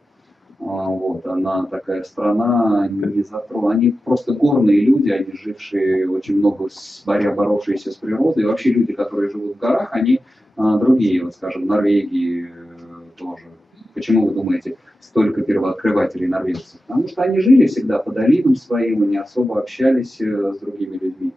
А, вот, она такая страна, не затронула, они просто горные люди, они жившие очень много, боря, боровшиеся с природой, и вообще люди, которые живут в горах, они а, другие, вот скажем, Норвегии э, тоже. Почему вы думаете, столько первооткрывателей норвежцев? Потому что они жили всегда по долинам своим, они особо общались э, с другими людьми.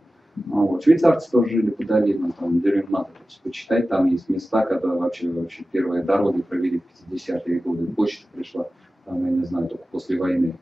А вот. Швейцарцы тоже жили по долинам, там, деревьям надо почитать, там есть места, когда вообще, вообще первые дороги провели в 50-е годы, почта пришла, там, я не знаю, только после войны.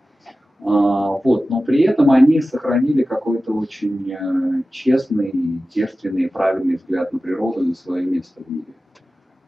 А, вот, но при этом они сохранили какой-то очень э, честный, девственный, правильный взгляд на природу и на свое место в мире.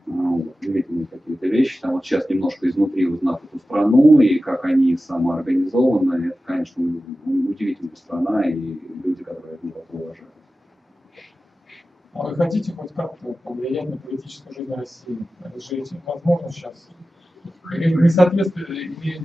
А, удивительные какие-то вещи. Там вот сейчас немножко изнутри узнав эту страну и как они самоорганизованы, это, конечно, удивительная страна и люди, которые это глубоко уважают. А вы хотите хоть как-то повлиять на политическую жизнь России? Это же возможно сейчас или не соответствует, или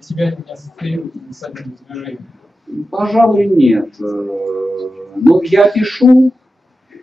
себя не ассоциирует с одним движением? Пожалуй, нет. Э, ну, я пишу,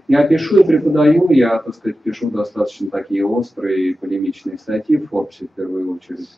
я пишу и преподаю, я, так сказать, пишу достаточно такие острые полемичные статьи в Форбсе в первую очередь.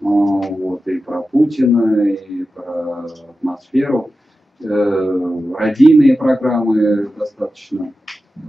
А, вот, и про Путина, и про атмосферу. Э, радийные программы достаточно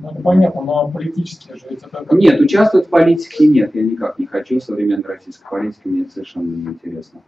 это понятно, но политические же ведь это... Нет, участвовать в политике нет, я никак не хочу современной российской политике, мне совершенно не интересно.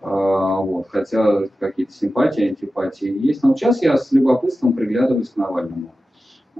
А, вот, хотя какие-то симпатии, антипатии есть. Но сейчас я с любопытством приглядываюсь к Навальному.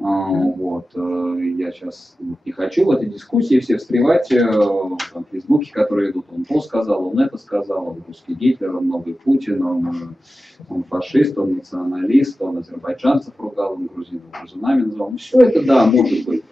А, вот, э, я сейчас не хочу в этой дискуссии все встревать, э, там, в Фейсбуке, которые идут, он то сказал, он это сказал, он русский Гитлер, он новый Путин, он, э, он фашист, он националист, он азербайджанцев ругал, он грузинов грузинами назвал. Ну, все это, да, может быть.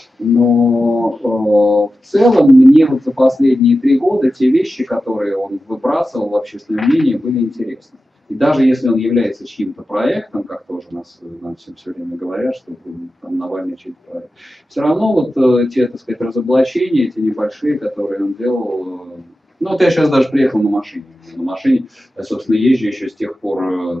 Но в целом мне вот за последние три года те вещи, которые он выбрасывал в общественное мнение, были интересны. И даже если он является чьим-то проектом, как тоже нас, нам всем все время говорят, что там Навальный чей-то проект, все равно вот э, те, так сказать, разоблачения, эти небольшие, которые он делал, э, ну вот я сейчас даже приехал на машине. На машине, я, собственно, езжу еще с тех пор, э,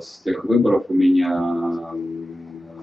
с тех выборов у меня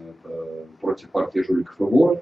это, против партии жуликов и воров.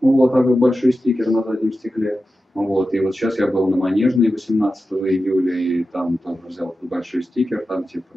Вот такой большой стикер на заднем стекле. Вот, и вот сейчас я был на Манежной 18 июля, и там тоже взял большой стикер, там типа,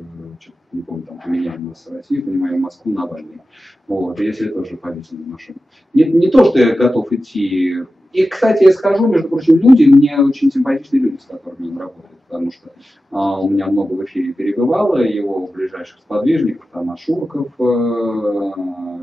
не помню, там поменяем нас Россию, понимаем, Москву на Навальный. Вот, и я себе тоже повесил на машину. Не, не то, что я готов идти. И, кстати, я скажу, между прочим, люди, мне очень симпатичные люди, с которыми он работает, потому что а, у меня много в эфире перебывало, его ближайших сподвижников, там Ашурков, э,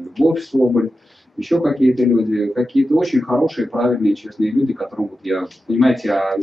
Любовь Соболь, еще какие-то люди, какие-то очень хорошие, правильные, честные люди, которым вот я, понимаете, а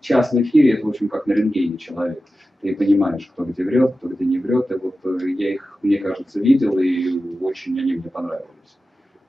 час в эфире это, в общем, как на рентгене человек. Ты понимаешь, кто где врет, кто где не врет. И вот э, я их, мне кажется, видел, и очень они мне понравились,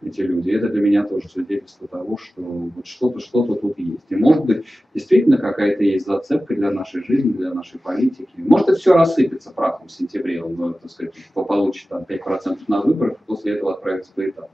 эти люди. Это для меня тоже свидетельство того, что вот что-то, что-то тут есть. И может быть, действительно какая-то есть зацепка для нашей жизни, для нашей политики. Может, это все рассыпется прахом в сентябре, он, ну, так сказать, получит там 5% на выборах, и после этого отправится по этапу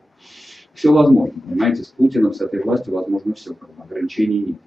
все возможно. Понимаете, с Путиным, с этой властью возможно все, как бы, ограничений нет.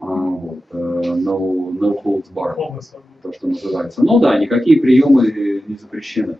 А, вот, э, no, no holds bar, то, что называется. Ну да, никакие приемы не запрещены.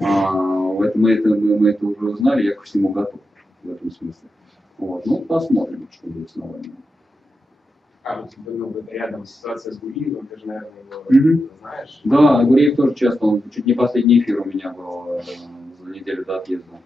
А, это, мы, это, мы это уже узнали, я ко всему готов в этом смысле. Вот, ну, посмотрим, что будет с Навальным. А, вот ну, рядом ситуация с Гуриевым, ты же, наверное, его угу. знаешь? Да, Гуриев тоже часто, он чуть не последний эфир у меня был э, за неделю до отъезда.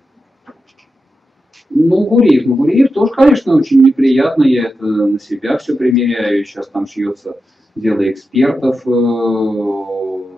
Ну, Гуриев. Ну, Гуриев тоже, конечно, очень неприятно. Я это на себя все примеряю. Сейчас там шьется дело экспертов. Э,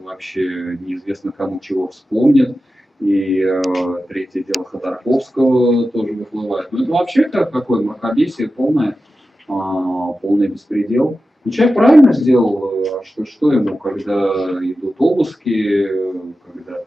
вообще неизвестно, кому чего вспомнят. И э, третье дело Ходорковского тоже выплывает. Ну, это вообще как какое мракобесие полное, э, полный беспредел. Ну, человек правильно сделал, э, что, что ему, когда идут обыски, когда Э,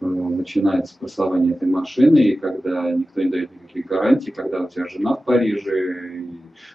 начинается прессование этой машины, и когда никто не дает никаких гарантий, когда у тебя жена в Париже, и,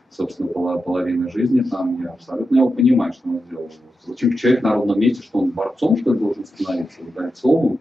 собственно, половина жизни там, я абсолютно его понимаю, что он сделал. Зачем человек на ровном месте, что он борцом, что должен становиться, Удальцовым,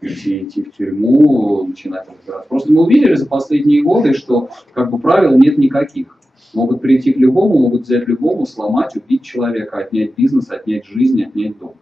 идти, идти в тюрьму, начинать разбираться. Просто мы увидели за последние годы, что как бы правил нет никаких. Могут прийти к любому, могут взять любому, сломать, убить человека, отнять бизнес, отнять жизнь, отнять дом.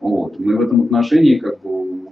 Вот. Мы в этом отношении как бы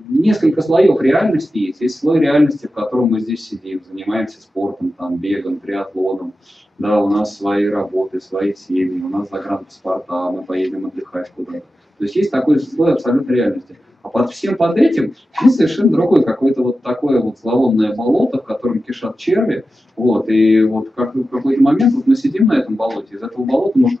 несколько слоев реальности есть. Есть слой реальности, в котором мы здесь сидим, занимаемся спортом, там, бегом, триатлоном. Да, у нас свои работы, свои семьи, у нас загранпаспорта, мы поедем отдыхать куда-то. То есть есть такой слой абсолютной реальности. А под всем под этим есть совершенно другой какое-то вот такое вот зловонное болото, в котором кишат черви. Вот, и вот как, в какой-то момент вот мы сидим на этом болоте, из этого болота может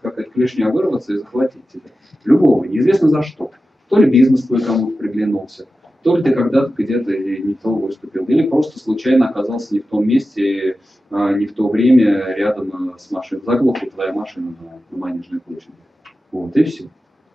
какая-то клешня вырваться и захватить тебя. Любого, неизвестно за что. То ли бизнес твой кому-то приглянулся, то ли ты когда-то где-то не то выступил, или просто случайно оказался не в том месте, а, не в то время рядом а, с машиной. Заглохла твоя машина на, на Манежной площади. Вот, и все.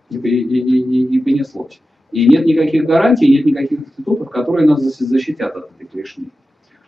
И, и, и, и понеслось. И нет никаких гарантий, нет никаких институтов, которые нас защитят от этой клешни.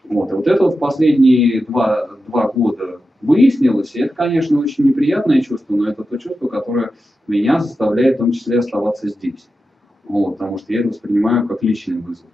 Вот. И вот это вот в последние два, два года выяснилось, и это, конечно, очень неприятное чувство, но это то чувство, которое меня заставляет в том числе оставаться здесь вот, потому что я это воспринимаю как личный вызов.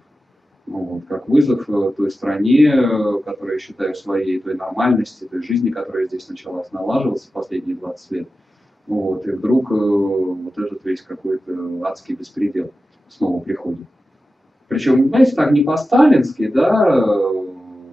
Вот, как вызов э, той стране, э, которую я считаю своей, той нормальности, той жизни, которая здесь началась налаживаться последние 20 лет. Вот, и вдруг э, вот этот весь какой-то адский беспредел снова приходит. Причем, знаете, так не по-сталински, да,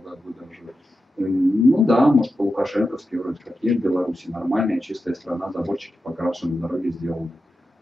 как бы даже, ну да, может по-лукашенковски вроде как есть в Беларуси нормальная, чистая страна, заборчики покрашены, дороги сделаны.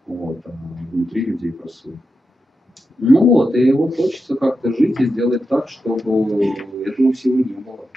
Вот, а внутри людей просто Ну вот, и вот хочется как-то жить и сделать так, чтобы этого всего не было.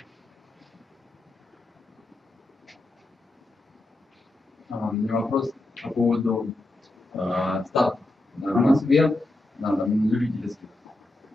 А, у меня вопрос по поводу э, стартов в Москве, да, там, любительских.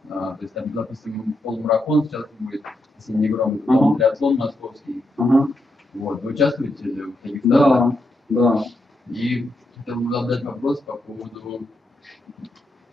А, то есть, там, допустим, полумарафон сейчас будет, если не громко, ага. триатлон московский. Ага. Вот, вы участвуете в таких стартах? Да, да. И хотел бы задать вопрос по поводу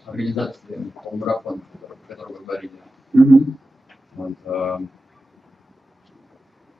организации полумарафона, о котором вы говорили. Угу. Вот, э,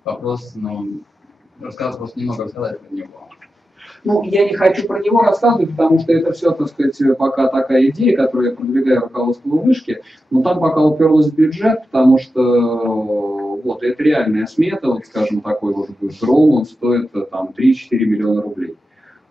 вопрос, ну, рассказать просто немного рассказать про него. Ну, я не хочу про него рассказывать, потому что это все, так сказать, пока такая идея, которую я продвигаю руководству вышки, но там пока уперлась в бюджет, потому что вот это реальная смета, вот скажем, такой вот дрон, он стоит там 3-4 миллиона рублей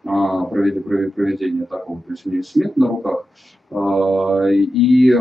а, проведение такого, то есть у есть смета на руках, а, и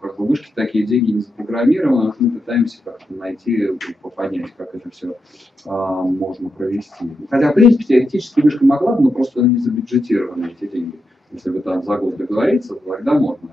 как бы вышки такие деньги не запрограммированы, мы пытаемся как-то найти, понять, как это все а, можно провести. Хотя, в принципе, теоретически вышка могла бы, но просто не забюджетированы эти деньги. Если вы там за год договориться, то тогда можно,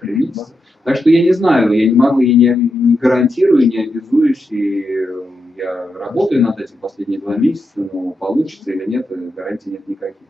три месяца. Так что я не знаю, я не могу, я не, не гарантирую, не обязуюсь, и я работаю над этим последние два месяца, но получится или нет, гарантий нет никаких.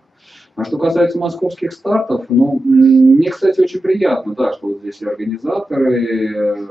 А что касается московских стартов, ну, мне, кстати, очень приятно, да, что вот здесь и организаторы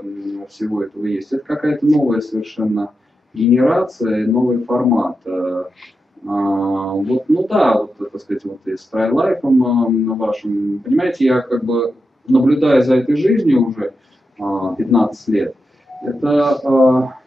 всего этого есть. Это какая-то новая совершенно генерация, новый формат. А, вот, ну да, вот, так сказать, вот и с трайлайфом вашим, понимаете, я как бы наблюдая за этой жизнью уже 15 а, лет, это,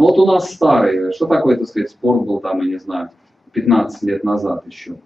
ну вот у нас старый, что такое, так сказать, спорт был там, я не знаю, 15 лет назад еще.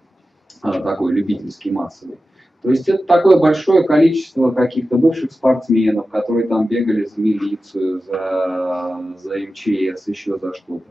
А, такой любительский, массовый. То есть это такое большое количество каких-то бывших спортсменов, которые там бегали за милицию, за, за МЧС, еще за что-то.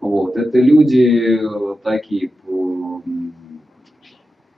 Вот. Это люди э, такие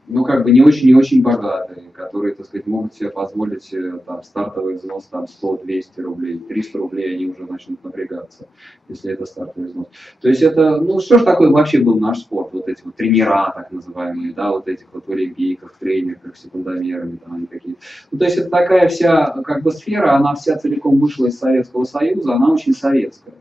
ну, как бы не очень не очень богатые, которые, так сказать, могут себе позволить э, там, стартовый взнос там 100-200 рублей, 300 рублей они уже начнут напрягаться, если это стартовый взнос. То есть это, ну, что ж такое вообще был наш спорт, вот эти вот тренера, так называемые, да, вот этих вот олимпийках, тренерах, секундомерами, там они какие-то. Ну, то есть это такая вся, как бы, сфера, она вся целиком вышла из Советского Союза, она очень советская.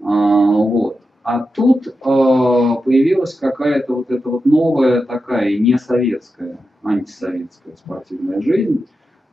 А, вот. А тут э, появилась какая-то вот эта вот новая такая не советская, антисоветская спортивная жизнь.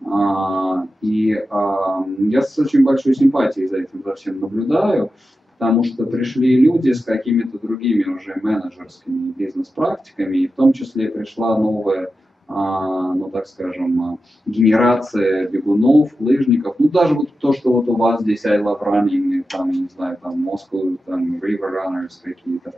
А, и а, я с очень большой симпатией за этим за всем наблюдаю, потому что пришли люди с какими-то другими уже менеджерскими бизнес-практиками, и в том числе пришла новая ну так скажем, а, генерация бегунов, лыжников, ну даже вот то, что вот у вас здесь I Love Running, там, не знаю, там Moscow, там River Runners какие-то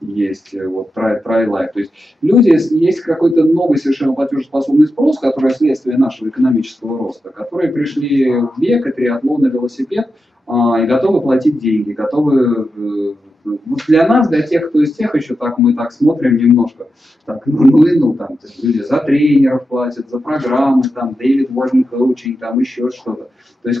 есть, э, вот Try, Try Life, то есть люди, есть какой-то новый совершенно платежеспособный спрос, который следствие нашего экономического роста, которые пришли в бег, и триатлон, и велосипед, а, и готовы платить деньги, готовы вот для нас, для тех, кто из тех еще так мы так смотрим немножко, так, ну, ну, ну там, то есть люди за тренеров платят, за программы, там, David Warning Coaching, там, еще что-то. То есть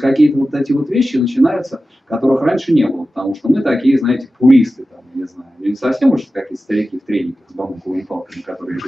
какие-то вот эти вот вещи начинаются, которых раньше не было, потому что мы такие, знаете, пуристы, там, не знаю, не совсем уж какие-то старики в тренингах с бамбуковыми палками, которые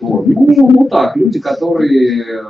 вот. ну, ну так, люди, которые э,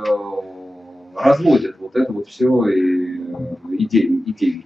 разводят вот это вот все и, э, и, деньги, и деньги.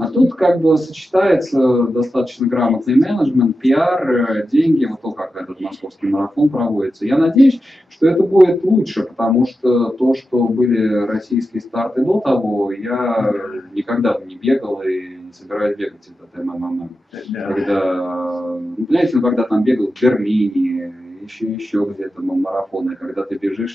А тут как бы сочетается достаточно грамотный менеджмент, пиар, э, деньги, вот то, как этот московский марафон проводится. Я надеюсь, что это будет лучше, потому что то, что были российские старты до того, я никогда бы не бегал и не собираюсь бегать этот МММ. Когда, ну, понимаете, ну, когда там бегал в Берлине, еще, еще где-то марафоны, когда ты бежишь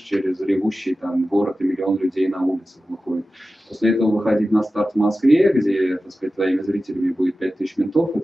через ревущий там город и миллион людей на улицах выходит. После этого выходить на старт в Москве, где, так сказать, твоими зрителями будет 5000 ментов и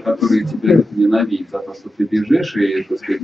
которые тебя ненавидят за то, что ты бежишь, и, так сказать,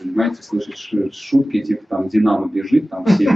понимаете, слышать шутки, типа там Динамо бежит, там все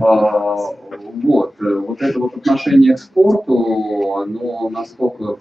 а, Вот, вот это вот отношение к спорту, оно настолько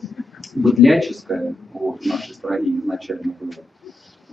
быдляческое вот, в нашей стране изначально было.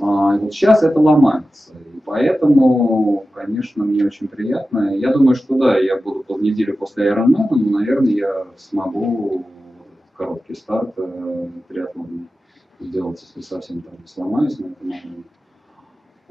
А, вот сейчас это ломается. И поэтому, конечно, мне очень приятно. Я думаю, что да, я буду по неделю после Ironman, но, наверное, я смогу короткий старт э, сделать, если совсем там не сломаюсь на этом момент.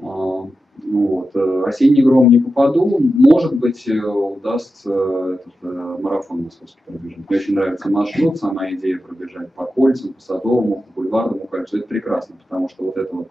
А, ну, Вот. Э, осенний гром не попаду, может быть, э, удастся этот э, марафон московский пробежать. Мне очень нравится маршрут, сама идея пробежать по кольцам, по Садовому, по Бульварному кольцу. Это прекрасно, потому что вот это вот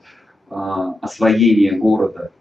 освоение города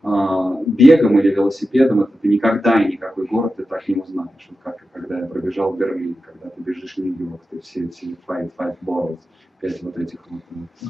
а, бегом или велосипедом, это ты никогда и никакой город ты так не узнаешь. Вот как когда я пробежал в Берлин, когда ты бежишь в Нью-Йорк, ты все эти five, five boroughs, пять вот этих вот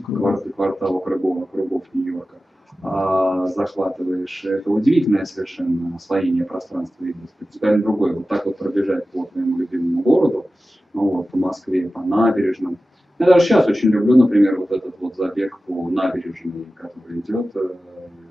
кварталов, кварталов кругов, кругов Нью-Йорка а, захватываешь. Это удивительное совершенно освоение пространства и принципиально другой. Вот так вот пробежать по твоему любимому городу, ну, вот, по Москве, по набережным. Я даже сейчас очень люблю, например, вот этот вот забег по набережной, который идет э,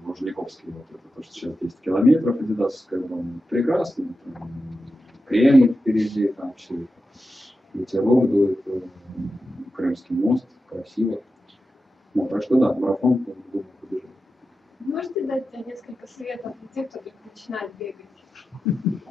Лужниковский, вот это то, что сейчас 10 километров Адидасовская бомба. Прекрасно. Там, Кремль впереди, там все это. Ветерок дует, э, Крымский мост, красиво. Ну, так что да, марафон, думаю, побежит. Можете дать несколько советов для тех, кто только начинает бегать?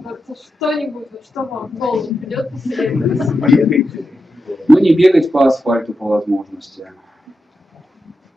Вот что-нибудь, вот, что вам в голову придет посоветовать? Ну, не бегать по асфальту по возможности.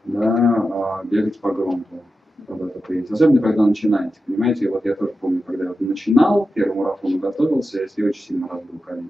Да, а бегать по грунту. Вот это принято. Особенно, когда начинаете, понимаете? Вот я тоже помню, когда я вот начинал, к первому марафону готовился, я себе очень сильно разбил колени.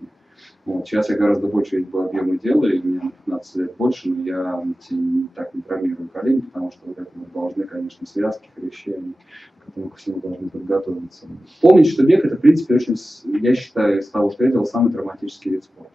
Вот. Сейчас я гораздо больше видел объема дела, и меня на 15 лет больше, но я так не травмирую колени, потому что вот это вот должны, конечно, связки, хрящи, они к этому ко всему должны подготовиться. Помните, что бег это, в принципе, очень, я считаю, из того, что я делал, самый травматический вид спорта.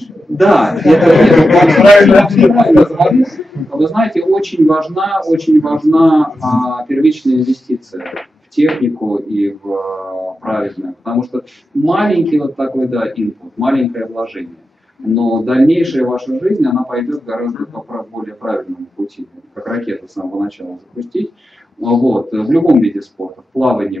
Да, это правильно. Вы знаете, очень важна, очень важна а, первичная инвестиция в технику и в а, правильное, потому что маленький вот такой, да, инпут, маленькое вложение, но дальнейшая ваша жизнь, она пойдет гораздо по более правильному пути, как ракету с самого начала запустить, вот, в любом виде спорта, в плавании,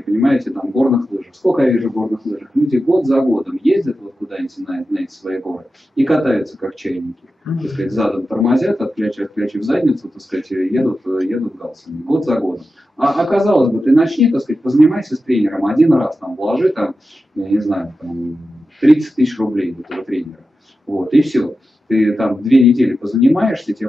понимаете, там, горных лыжах. Сколько я вижу горных лыжах? Люди год за годом ездят вот куда-нибудь на, на эти свои горы и катаются как чайники. Так сказать, задом тормозят, отклячив, отклячив задницу, так сказать, едут, едут галсами. Год за годом. А, оказалось бы, ты начни, так сказать, позанимайся с тренером один раз, там, вложи там, я не знаю, там, 30 тысяч рублей в этого тренера. Вот, и все ты там две недели позанимаешься, тебе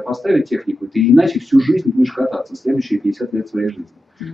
поставят технику, ты иначе всю жизнь будешь кататься, следующие 50 лет своей жизни.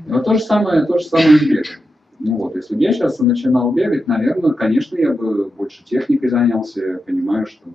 Но то же самое, то же самое и бегать. Ну вот, если бы я сейчас начинал бегать, наверное, конечно, я бы больше техникой занялся, я понимаю, что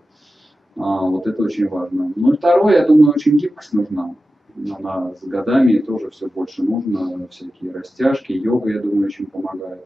а, вот это очень важно. Ну и второе, я думаю, очень гибкость нужна. Она с годами тоже все больше нужно, всякие растяжки, йога, я думаю, очень помогает,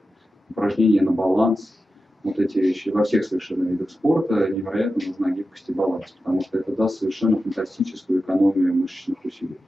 упражнения на баланс вот эти вещи во всех совершенно видах спорта невероятно нужна гибкость и баланс, потому что это даст совершенно фантастическую экономию мышечных усилий.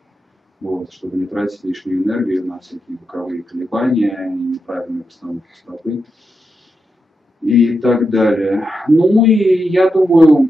Вот, чтобы не тратить лишнюю энергию на всякие боковые колебания, неправильную постановку стопы и так далее. Ну и я думаю,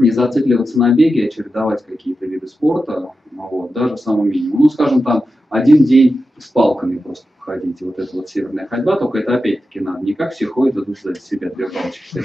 не зацикливаться на беге, а чередовать какие-то виды спорта, вот, даже самым минимум. Ну, скажем, там один день с палками просто ходить, вот эта вот северная ходьба, только это опять-таки надо не как все ходят, идут сзади себя две палочки.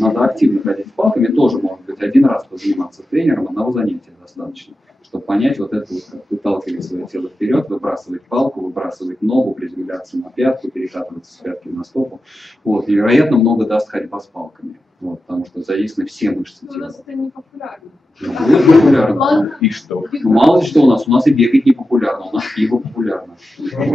Надо активно ходить с палками, тоже может быть один раз позаниматься тренером, одного занятия достаточно, чтобы понять вот это вот, как выталкивать свое тело вперед, выбрасывать палку, выбрасывать ногу, приземляться на пятку, перекатываться с пятки на стопу. Вот, невероятно много даст ходьба с палками. Вот, потому что задействованы все мышцы тела. У нас это не популярно. Ну, популярно. И что? Ну, мало ли что у нас. У нас и бегать не популярно, у нас пиво популярно. У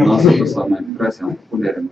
нас это самое прекрасное, популярно.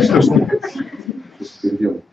Что ж теперь делать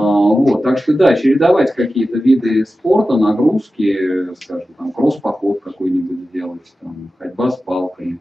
вот, так что да, чередовать какие-то виды спорта, нагрузки, скажем, там кросс-поход какой-нибудь делать, там, ходьба с палками.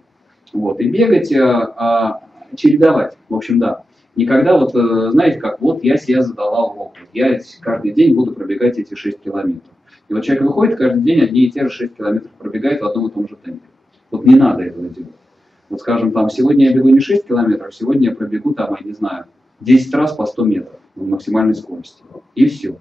Вот, и бегать, а, а, чередовать. В общем, да, Никогда вот, э, знаете, как вот я себе задала урок, я каждый день буду пробегать эти 6 километров. И вот человек выходит каждый день одни и те же 6 километров пробегает в одном и том же темпе. Вот не надо этого делать. Вот скажем, там, сегодня я бегу не 6 километров, сегодня я пробегу там, я не знаю, 10 раз по 100 метров на максимальной скорости. И все.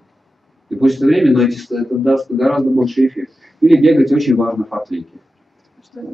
И после времени ну, это даст гораздо больше эффект. Или бегать очень важно в фортлейке.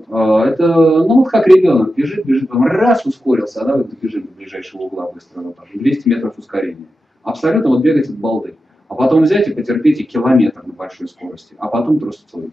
А, это, ну вот как ребенок бежит, бежит, потом раз ускорился, а давай добежим до ближайшего угла быстро, вот там, 200 метров ускорения. Абсолютно вот бегать от балды. А потом взять и потерпите километр на большой скорости, а потом трусцой.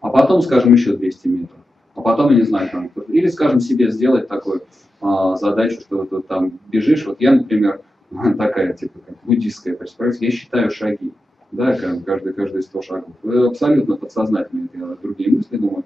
А потом, скажем, еще 200 метров. А потом, я не знаю, там, или, скажем, себе сделать такую а, задачу, что ты там бежишь. Вот я, например, такая, типа, как буддистская, я считаю шаги. да, каждый, каждый 100 шагов. Абсолютно подсознательно, я другие мысли думаю.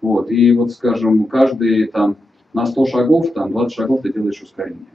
Вот, и вот, скажем, каждый там на 100 шагов, там 20 шагов ты делаешь ускорение.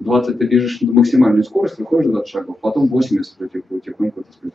20 ты бежишь на максимальную скорость, выходишь 20 шагов, потом 80 потихоньку так сказать,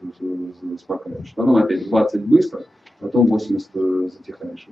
успокаиваешь. Потом опять 20 быстро, потом 80 затихаешь.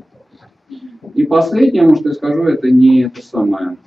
И последнее, может, я скажу, это не то самое,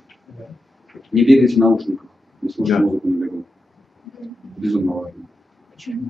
не бегайте в наушниках, не слушайте да. музыку на бегу. Безумно важно. Почему?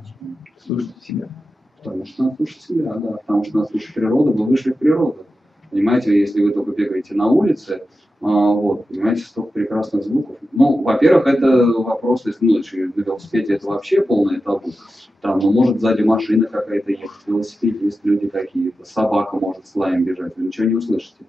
Слушайте себя. Потому что надо слушать себя, да. Потому что надо слушать природу, вы вышли в природу. Понимаете, если вы только бегаете на улице, вот, понимаете, столько прекрасных звуков. Ну, во-первых, это вопрос, если ну, на велосипеде это вообще полное табу. Там, ну, может сзади машина какая-то ехать, велосипедист, люди какие-то, собака может с лаем бежать, вы ничего не услышите.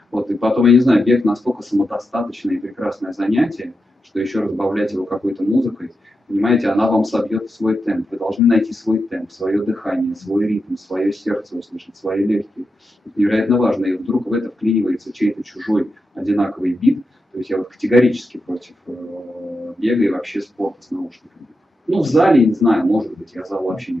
Вот, и потом, я не знаю, бег настолько самодостаточное и прекрасное занятие, что еще разбавлять его какой-то музыкой, понимаете, она вам собьет свой темп. Вы должны найти свой темп, свое дыхание, свой ритм, свое сердце услышать, свои легкие. Это невероятно важно. И вдруг в это вклинивается чей-то чужой одинаковый бит. То есть я вот категорически против э, бега и вообще спорта с наушниками. Ну, в зале, не знаю, может быть, я в зал вообще не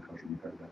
хожу никогда.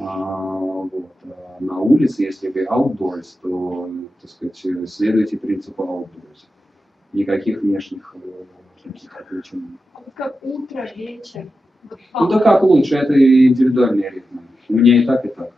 А, вот. а на улице, если вы outdoors, то, так сказать, следуйте принципу outdoors. Никаких внешних как утро, вечер? Вот ну да как лучше, это индивидуальные ритмы. У меня и так, и так.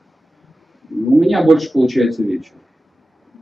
У меня больше получается вечер.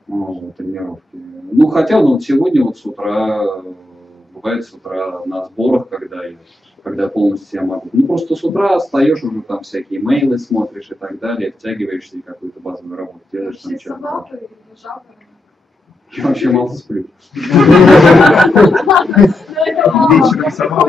Вот, тренировки. Ну хотя, ну вот сегодня вот с утра, бывает с утра на сборах, когда я, когда полностью себя могу. Ну просто с утра встаешь уже там всякие мейлы смотришь и так далее, втягиваешься и какую-то базовую работу делаешь. Там, что я вообще мало сплю. Вечером сама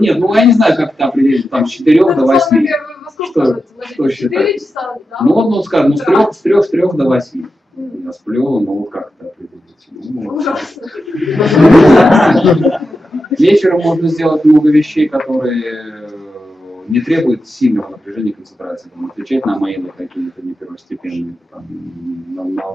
Нет, ну я не знаю, как это определить, там с 4 до 8. Что, что считать? Ну вот, ну скажем, ну с 3, с 3, с 3 до 8. Я сплю, ну вот как это определить? Ну, Вечером можно сделать много вещей, которые не требует сильного напряжения концентрации. Там, отвечать на мейлы какие-то не первостепенные. Там,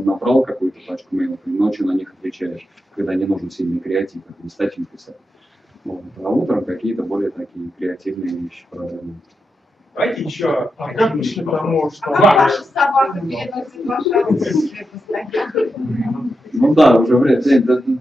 набрал какую-то пачку мейлов, и ночью на них отвечаешь, когда не нужен сильный креатив, как статью писать. Вот. А утром какие-то более такие креативные вещи продавать. Давайте еще. А как пришли к тому, что... А как ваша собака переносит постоянно? Ну да, уже время.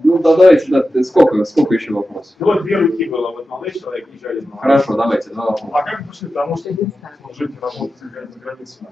Ну да, давайте, да, сколько, сколько еще вопросов? Ну вот две руки было, вот молодой человек, еще один молодой. Хорошо, давайте, два вопроса. А как пришли к тому, что жить и работать за границей?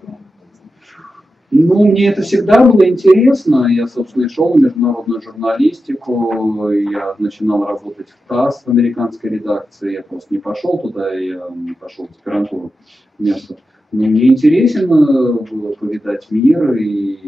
Ну, мне это всегда было интересно. Я, собственно, и шел в международную журналистику. Я начинал работать в ТАСС, в американской редакции. Я просто не пошел туда, я пошел в аспирантуру место. Но мне интересно было повидать мир, и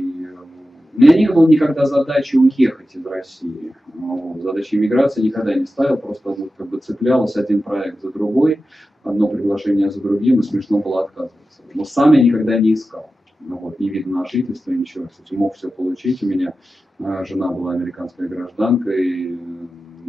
у меня не было никогда задачи уехать из России. Задачи иммиграции никогда не ставил, просто как бы цеплялся один проект за другой, одно приглашение за другим, и смешно было отказываться. Но сам я никогда не искал ну, вот, не видно на жительство, ничего. Кстати, мог все получить. У меня э, жена была американская гражданка и э,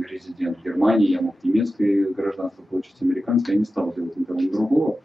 резидент Германии, я мог немецкое гражданство получить, американское, я не стал делать никого другого.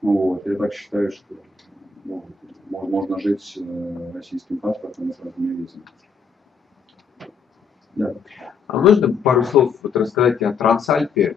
Вот. Я так считаю, что ну, можно жить э, российским паспортом и сразу не визами. Да. А можно пару слов вот рассказать о Трансальпе?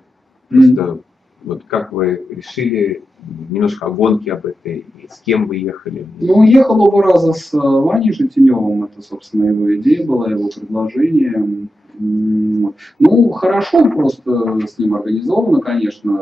Mm-hmm. Вот как вы решили немножко о гонке об этой, с кем вы ехали? Ну, ехал оба раза с э, Ваней Житиневым, это, собственно, его идея была, его предложение. Ну, хорошо просто с ним организовано, конечно,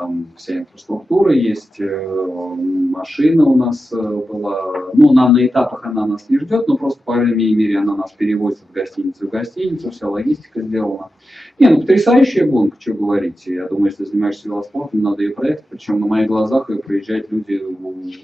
там вся инфраструктура есть, э, машина у нас э, была, ну, нам на этапах она нас не ждет, но просто, по крайней мере, она нас перевозит в гостиницу в гостиницу, вся логистика сделана. Не, ну, потрясающая гонка, что говорить. Я думаю, если занимаешься велоспортом, надо ее проект, причем на моих глазах ее проезжают люди,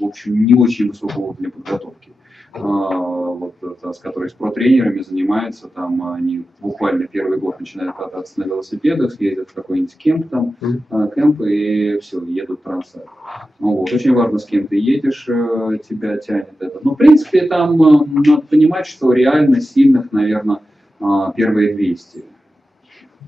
в общем, не очень высокого уровня подготовки. А, вот, с которой с про-тренерами занимаются, там они буквально первый год начинают кататься на велосипедах, ездят в какой-нибудь кемп там, mm-hmm. кемп и все, едут трансат. Ну, вот, очень важно, с кем ты едешь, э, тебя тянет это. Но, в принципе, там э, надо понимать, что реально сильных, наверное, а, первые 200.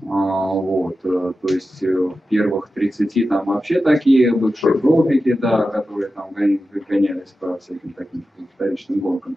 А, вот, э, то есть э, в первых 30 там вообще такие бывшие профики, да, которые там гонялись по всяким таким вторичным гонкам.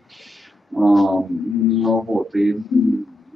А, ну, вот, и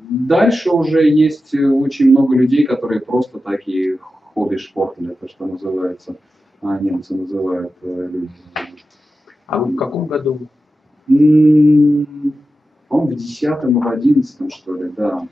дальше уже есть очень много людей, которые просто такие хобби шпорт, или то, что называется, а немцы называют э, люди. А в каком году? По-моему, в десятом и в одиннадцатом, что ли, да.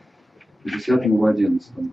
В десятом и в одиннадцатом.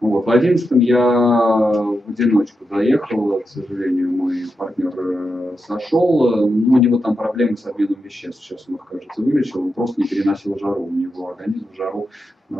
Вот. В одиннадцатом я в одиночку заехал, к сожалению, мой партнер э, сошел, но у него там проблемы с обменом веществ, сейчас он их, кажется, вылечил, он просто не переносил жару, у него организм жару, э,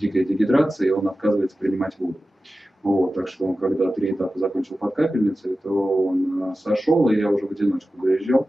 дегидрация, и он отказывается принимать воду. Вот, так что он, когда три этапа закончил под капельницей, то он э, сошел, и я уже в одиночку заезжал.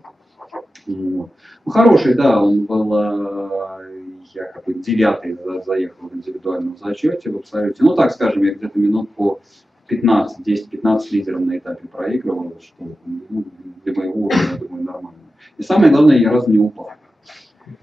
Ну, хороший, да, он был, э, я как бы девятый заехал в индивидуальном зачете в абсолюте. Ну, так скажем, я где-то минут по 15, 10-15 лидером на этапе проигрывал, что ну, для моего уровня, я думаю, нормально. И самое главное, я разу не упал.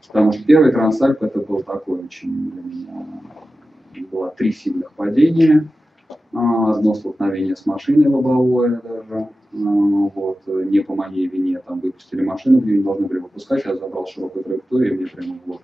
Потому что первый трансальп это был такой очень для меня, было три сильных падения, а, одно столкновение с машиной лобовое даже, а, вот, не по моей вине, там выпустили машину, где не должны были выпускать, я забрал широкую траекторию, мне прямо в. А,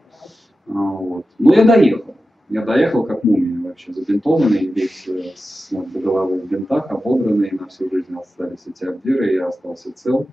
вот. Но я доехал. Я доехал как мумия вообще, забинтованный, весь э, с ног до головы в бинтах, ободранный, на всю жизнь остались эти обдиры, я остался цел,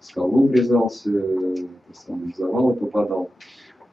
в скалу врезался, в завалы попадал.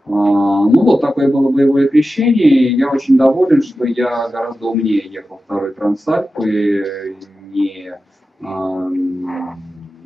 А, ну вот такое было боевое крещение. Я очень доволен, что я гораздо умнее ехал второй трансальп и не а,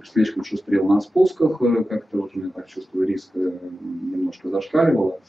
слишком шустрел на спусках, как-то вот у меня так чувствую, риск э, немножко зашкаливало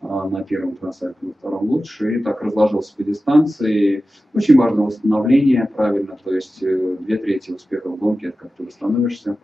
а, на первом трансальпе, на втором лучше, и так разложился по дистанции. Очень важно восстановление правильно, то есть э, две трети успеха в гонке, это как ты восстановишься.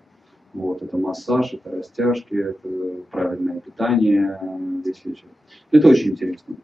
Вот, это массаж, это растяжки, это правильное питание весь вечер. Это очень интересно.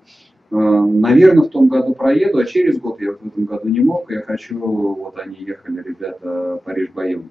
Э, Наверное, в том году проеду, а через год я в этом году не мог. Я хочу, вот они ехали, ребята, Париж-Байон.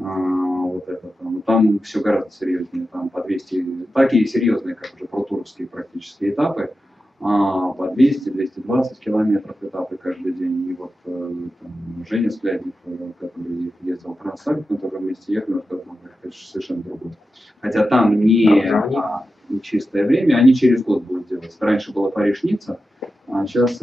Вот это там. Там все гораздо серьезнее, там по 200, такие серьезные, как уже протуровские практически этапы. А, по 200-220 километров этапы каждый день. И вот э, там, Женя Склядник, э, который ездил в Трансальп, мы тоже вместе ехали, он сказал, это совершенно другое. Хотя там не, а, не чистое время, они через год будут делать. Раньше было Париж-Ницца, а сейчас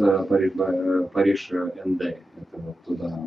э, Париж, Париж НД. Это вот туда,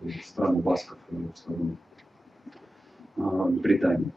в страну Басков, в сторону Британии.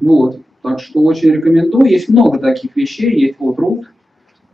Вот, так что очень рекомендую. Есть много таких вещей, есть вот Root,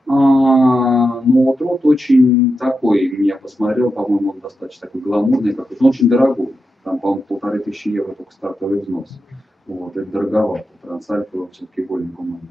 а, но ну, вот рот очень такой, я посмотрел, по-моему, он достаточно такой гламурный какой-то, он очень дорогой. Там, по-моему, полторы тысячи евро только стартовый взнос. Вот, это дороговато. Трансальпа все-таки более гуманный.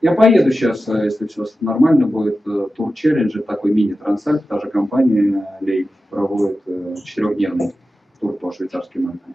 Я поеду сейчас, э, если все нормально будет, э, тур челлендж, такой мини-трансальп, та же компания Лейк проводит э, четырехдневный тур по швейцарским Альпам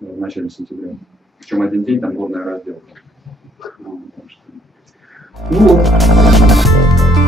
в начале сентября. Причем один день там горная разделка. Ну, вот.